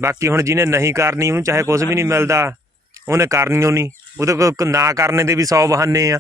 ਬਾਕੀ ਹੁਣ ਜਿਹਨੇ ਨਹੀਂ ਕਰਨੀ ਉਹਨੂੰ ਚਾਹੇ ਕੁਝ ਵੀ ਨਹੀਂ ਮਿਲਦਾ ਉਹਨੇ ਕਰਨੀ ਓ ਨਹੀਂ ਉਹਦੇ ਕੋਲ ਨਾ ਕਰਨੇ ਦੇ ਵੀ 100 ਬਹਾਨੇ ਆ।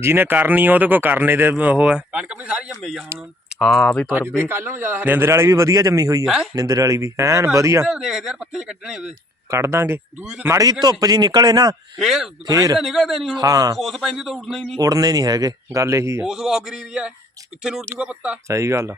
ਜਿਹਨੇ ਕਰਨੀ ਉਹਦੇ ਕੋਲ ਕਰਨੇ ਦੇ ਉਹ ਹੈ ਕਣਕ ਆਪਣੀ ਸਾਰੀ ਜੰਮੀ ਆ ਹੁਣ। ਹਾਂ ਵੀ ਅੱਜ ਵੀ ਦੇ ਕੱਲ ਨੂੰ ਜ਼ਿਆਦਾ ਹਰੀ ਨਿੰਦਰ ਵਾਲੀ ਵੀ ਵਧੀਆ ਜੰਮੀ ਹੋਈ ਆ? ਨਿੰਦਰ ਵਾਲੀ ਵੀ। ਐਨ ਵਧੀਆ। ਦੇਖਦੇ ਯਾਰ ਪੱਤੇ ਜਿਹੇ ਕੱਢਣੇ ਉਹਦੇ। ਕੱਢ ਦਾਂਗੇ। ਮਾੜੀ ਧੁੱਪ ਜੀ ਨਿਕਲੇ ਨਾ ਫੇਰ ਫੇਰ। ਨਿਕਲਦੇ ਨਹੀਂ ਹੁਣ। ਉਸ ਪੈਂਦੀ ਤਾਂ ਉੱਡਣਾ ਹੀ ਨਹੀਂ। ਉੜਨੇ ਨਹੀਂ ਹੈਗੇ ਗੱਲ ਇਹੀ ਆ। ਉਸ ਬਹੁਤ ਗਰੀਬੀ ਹੈ। ਕਿੱਥੇ ਨੂੰ ਉੱਡ ਜੂਗਾ ਪੱਤਾ? ਸਹੀ ਗੱਲ ਆ।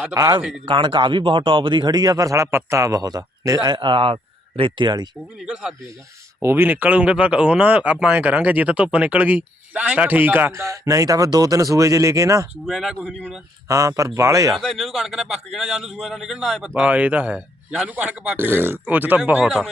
ਆ ਆ ਕਣਕ ਆ ਵੀ ਬਹੁਤ ਟੌਪ ਦੀ ਖੜੀ ਆ ਪਰ ਸਾਲਾ ਪੱਤਾ ਬਹੁਤ ਆ। ਆ ਆ ਰੇਤੇ ਵਾਲੀ। ਉਹ ਵੀ ਨਿਕਲ ਸਕਦੇ ਆ ਜਾਂ। ਉਹ ਵੀ ਨਿਕਲੂਗੇ ਪਰ ਉਹ ਨਾ ਆਪਾਂ ਐ ਕਰਾਂਗੇ ਜੇ ਤਾਂ ਧੁੱਪ ਨਿਕਲ ਗਈ ਤਾਂ ਹੀ ਤਾਂ ਤਾਂ ਠੀਕ ਆ। ਹੁੰਦਾ ਹੈ। ਨਹੀਂ ਤਾਂ ਫਿਰ ਦੋ ਤਿੰਨ ਸੂਏ ਜੇ ਲੈ ਕੇ ਨਾ। ਸੂਏ ਨਾਲ ਕੁਝ ਨਹੀਂ ਹੋਣਾ। ਹਾਂ ਪਰ ਬਾਲੇ ਆ। ਜਾਂ ਤਾਂ ਇਹਨਾਂ ਨੂੰ ਕਣਕ ਨੇ ਪੱਕ ਜਾਣਾ ਜਾਂ ਨੂੰ ਸੂਏ ਨਾਲ ਨਿਕਲਣਾ ਆਏ ਪੱਤਾ। ਆ ਇਹ ਤਾਂ ਹੈ। ਜਾਂ ਨੂੰ ਕਣਕ ਪੱਕ ਜਾਣੀ ਉਹ ਚ ਤਾਂ ਬਹੁਤ ਆ।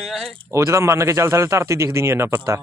ਉਹ ਚ ਤਾਂ ਮੰਨ ਕੇ ਚੱਲ ਥਲੇ ਧਰਤੀ ਦਿਖਦੀ ਨਹੀਂ ਇੰਨਾ ਪੱਤਾ।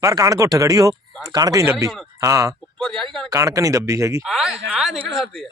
ਪਰ ਕਣਕ ਉੱਠ ਖੜੀ ਉਹ। ਕਣਕ ਨਹੀਂ ਦੱਬੀ। ਹਾਂ। ਉੱਪਰ ਜਾਈ ਕਣਕ। ਕਣਕ ਨਹੀਂ ਦੱਬੀ ਹੈਗੀ। ਆ ਆ ਨਿਕਲ ਸਕਦੇ ਆ।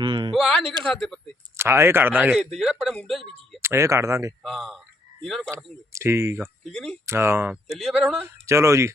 ਹੂੰ। ਉਹ ਆ ਨਿਕਲ ਸਕਦੇ ਪੱਤੇ। ਹਾਂ ਇਹ ਕੱਢ ਦਾਂਗੇ। ਜਿਹੜੇ ਆਪਣੇ ਮੁੰਡੇ ਚ ਬੀਜੀ ਆ। ਇਹ ਕੱਢ ਦਾਂਗੇ। ਹਾਂ। ਇਹਨਾਂ ਨੂੰ ਕੱਢ ਦੂੰਗੇ। ਠੀਕ ਆ। ਠੀਕ ਨਹੀਂ ਹਾਂ। ਚੱਲੀਏ ਫਿਰ ਹੁਣ? ਚਲੋ ਜੀ।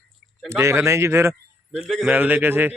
ਦੇਖਦੇ ਜੀ ਫਿਰ। ਮਿਲਦੇ ਕਿਸੇ।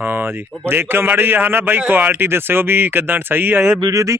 ਹਾਂ ਜੀ। ਦੇਖਿਓ ਮਾੜੀ ਜੀ ਹਨਾ ਬਾਈ ਕੁਆਲਿਟੀ ਦੱਸਿਓ ਵੀ ਕਿਦਾਂ ਸਹੀ ਆ ਇਹ ਵੀਡੀਓ ਦੀ।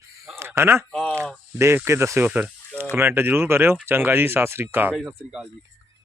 ਹਨਾ? ਹਾਂ। ਦੇਖ ਕੇ ਦੱਸਿਓ ਫਿਰ। ਕਮੈਂਟ ਜ਼ਰੂਰ ਕਰਿਓ। ਚੰਗਾ ਜੀ ਸਤਿ ਸ੍ਰੀ ਅਕਾਲ। ਸਤਿ ਸ੍ਰੀ ਅਕਾਲ ਜੀ।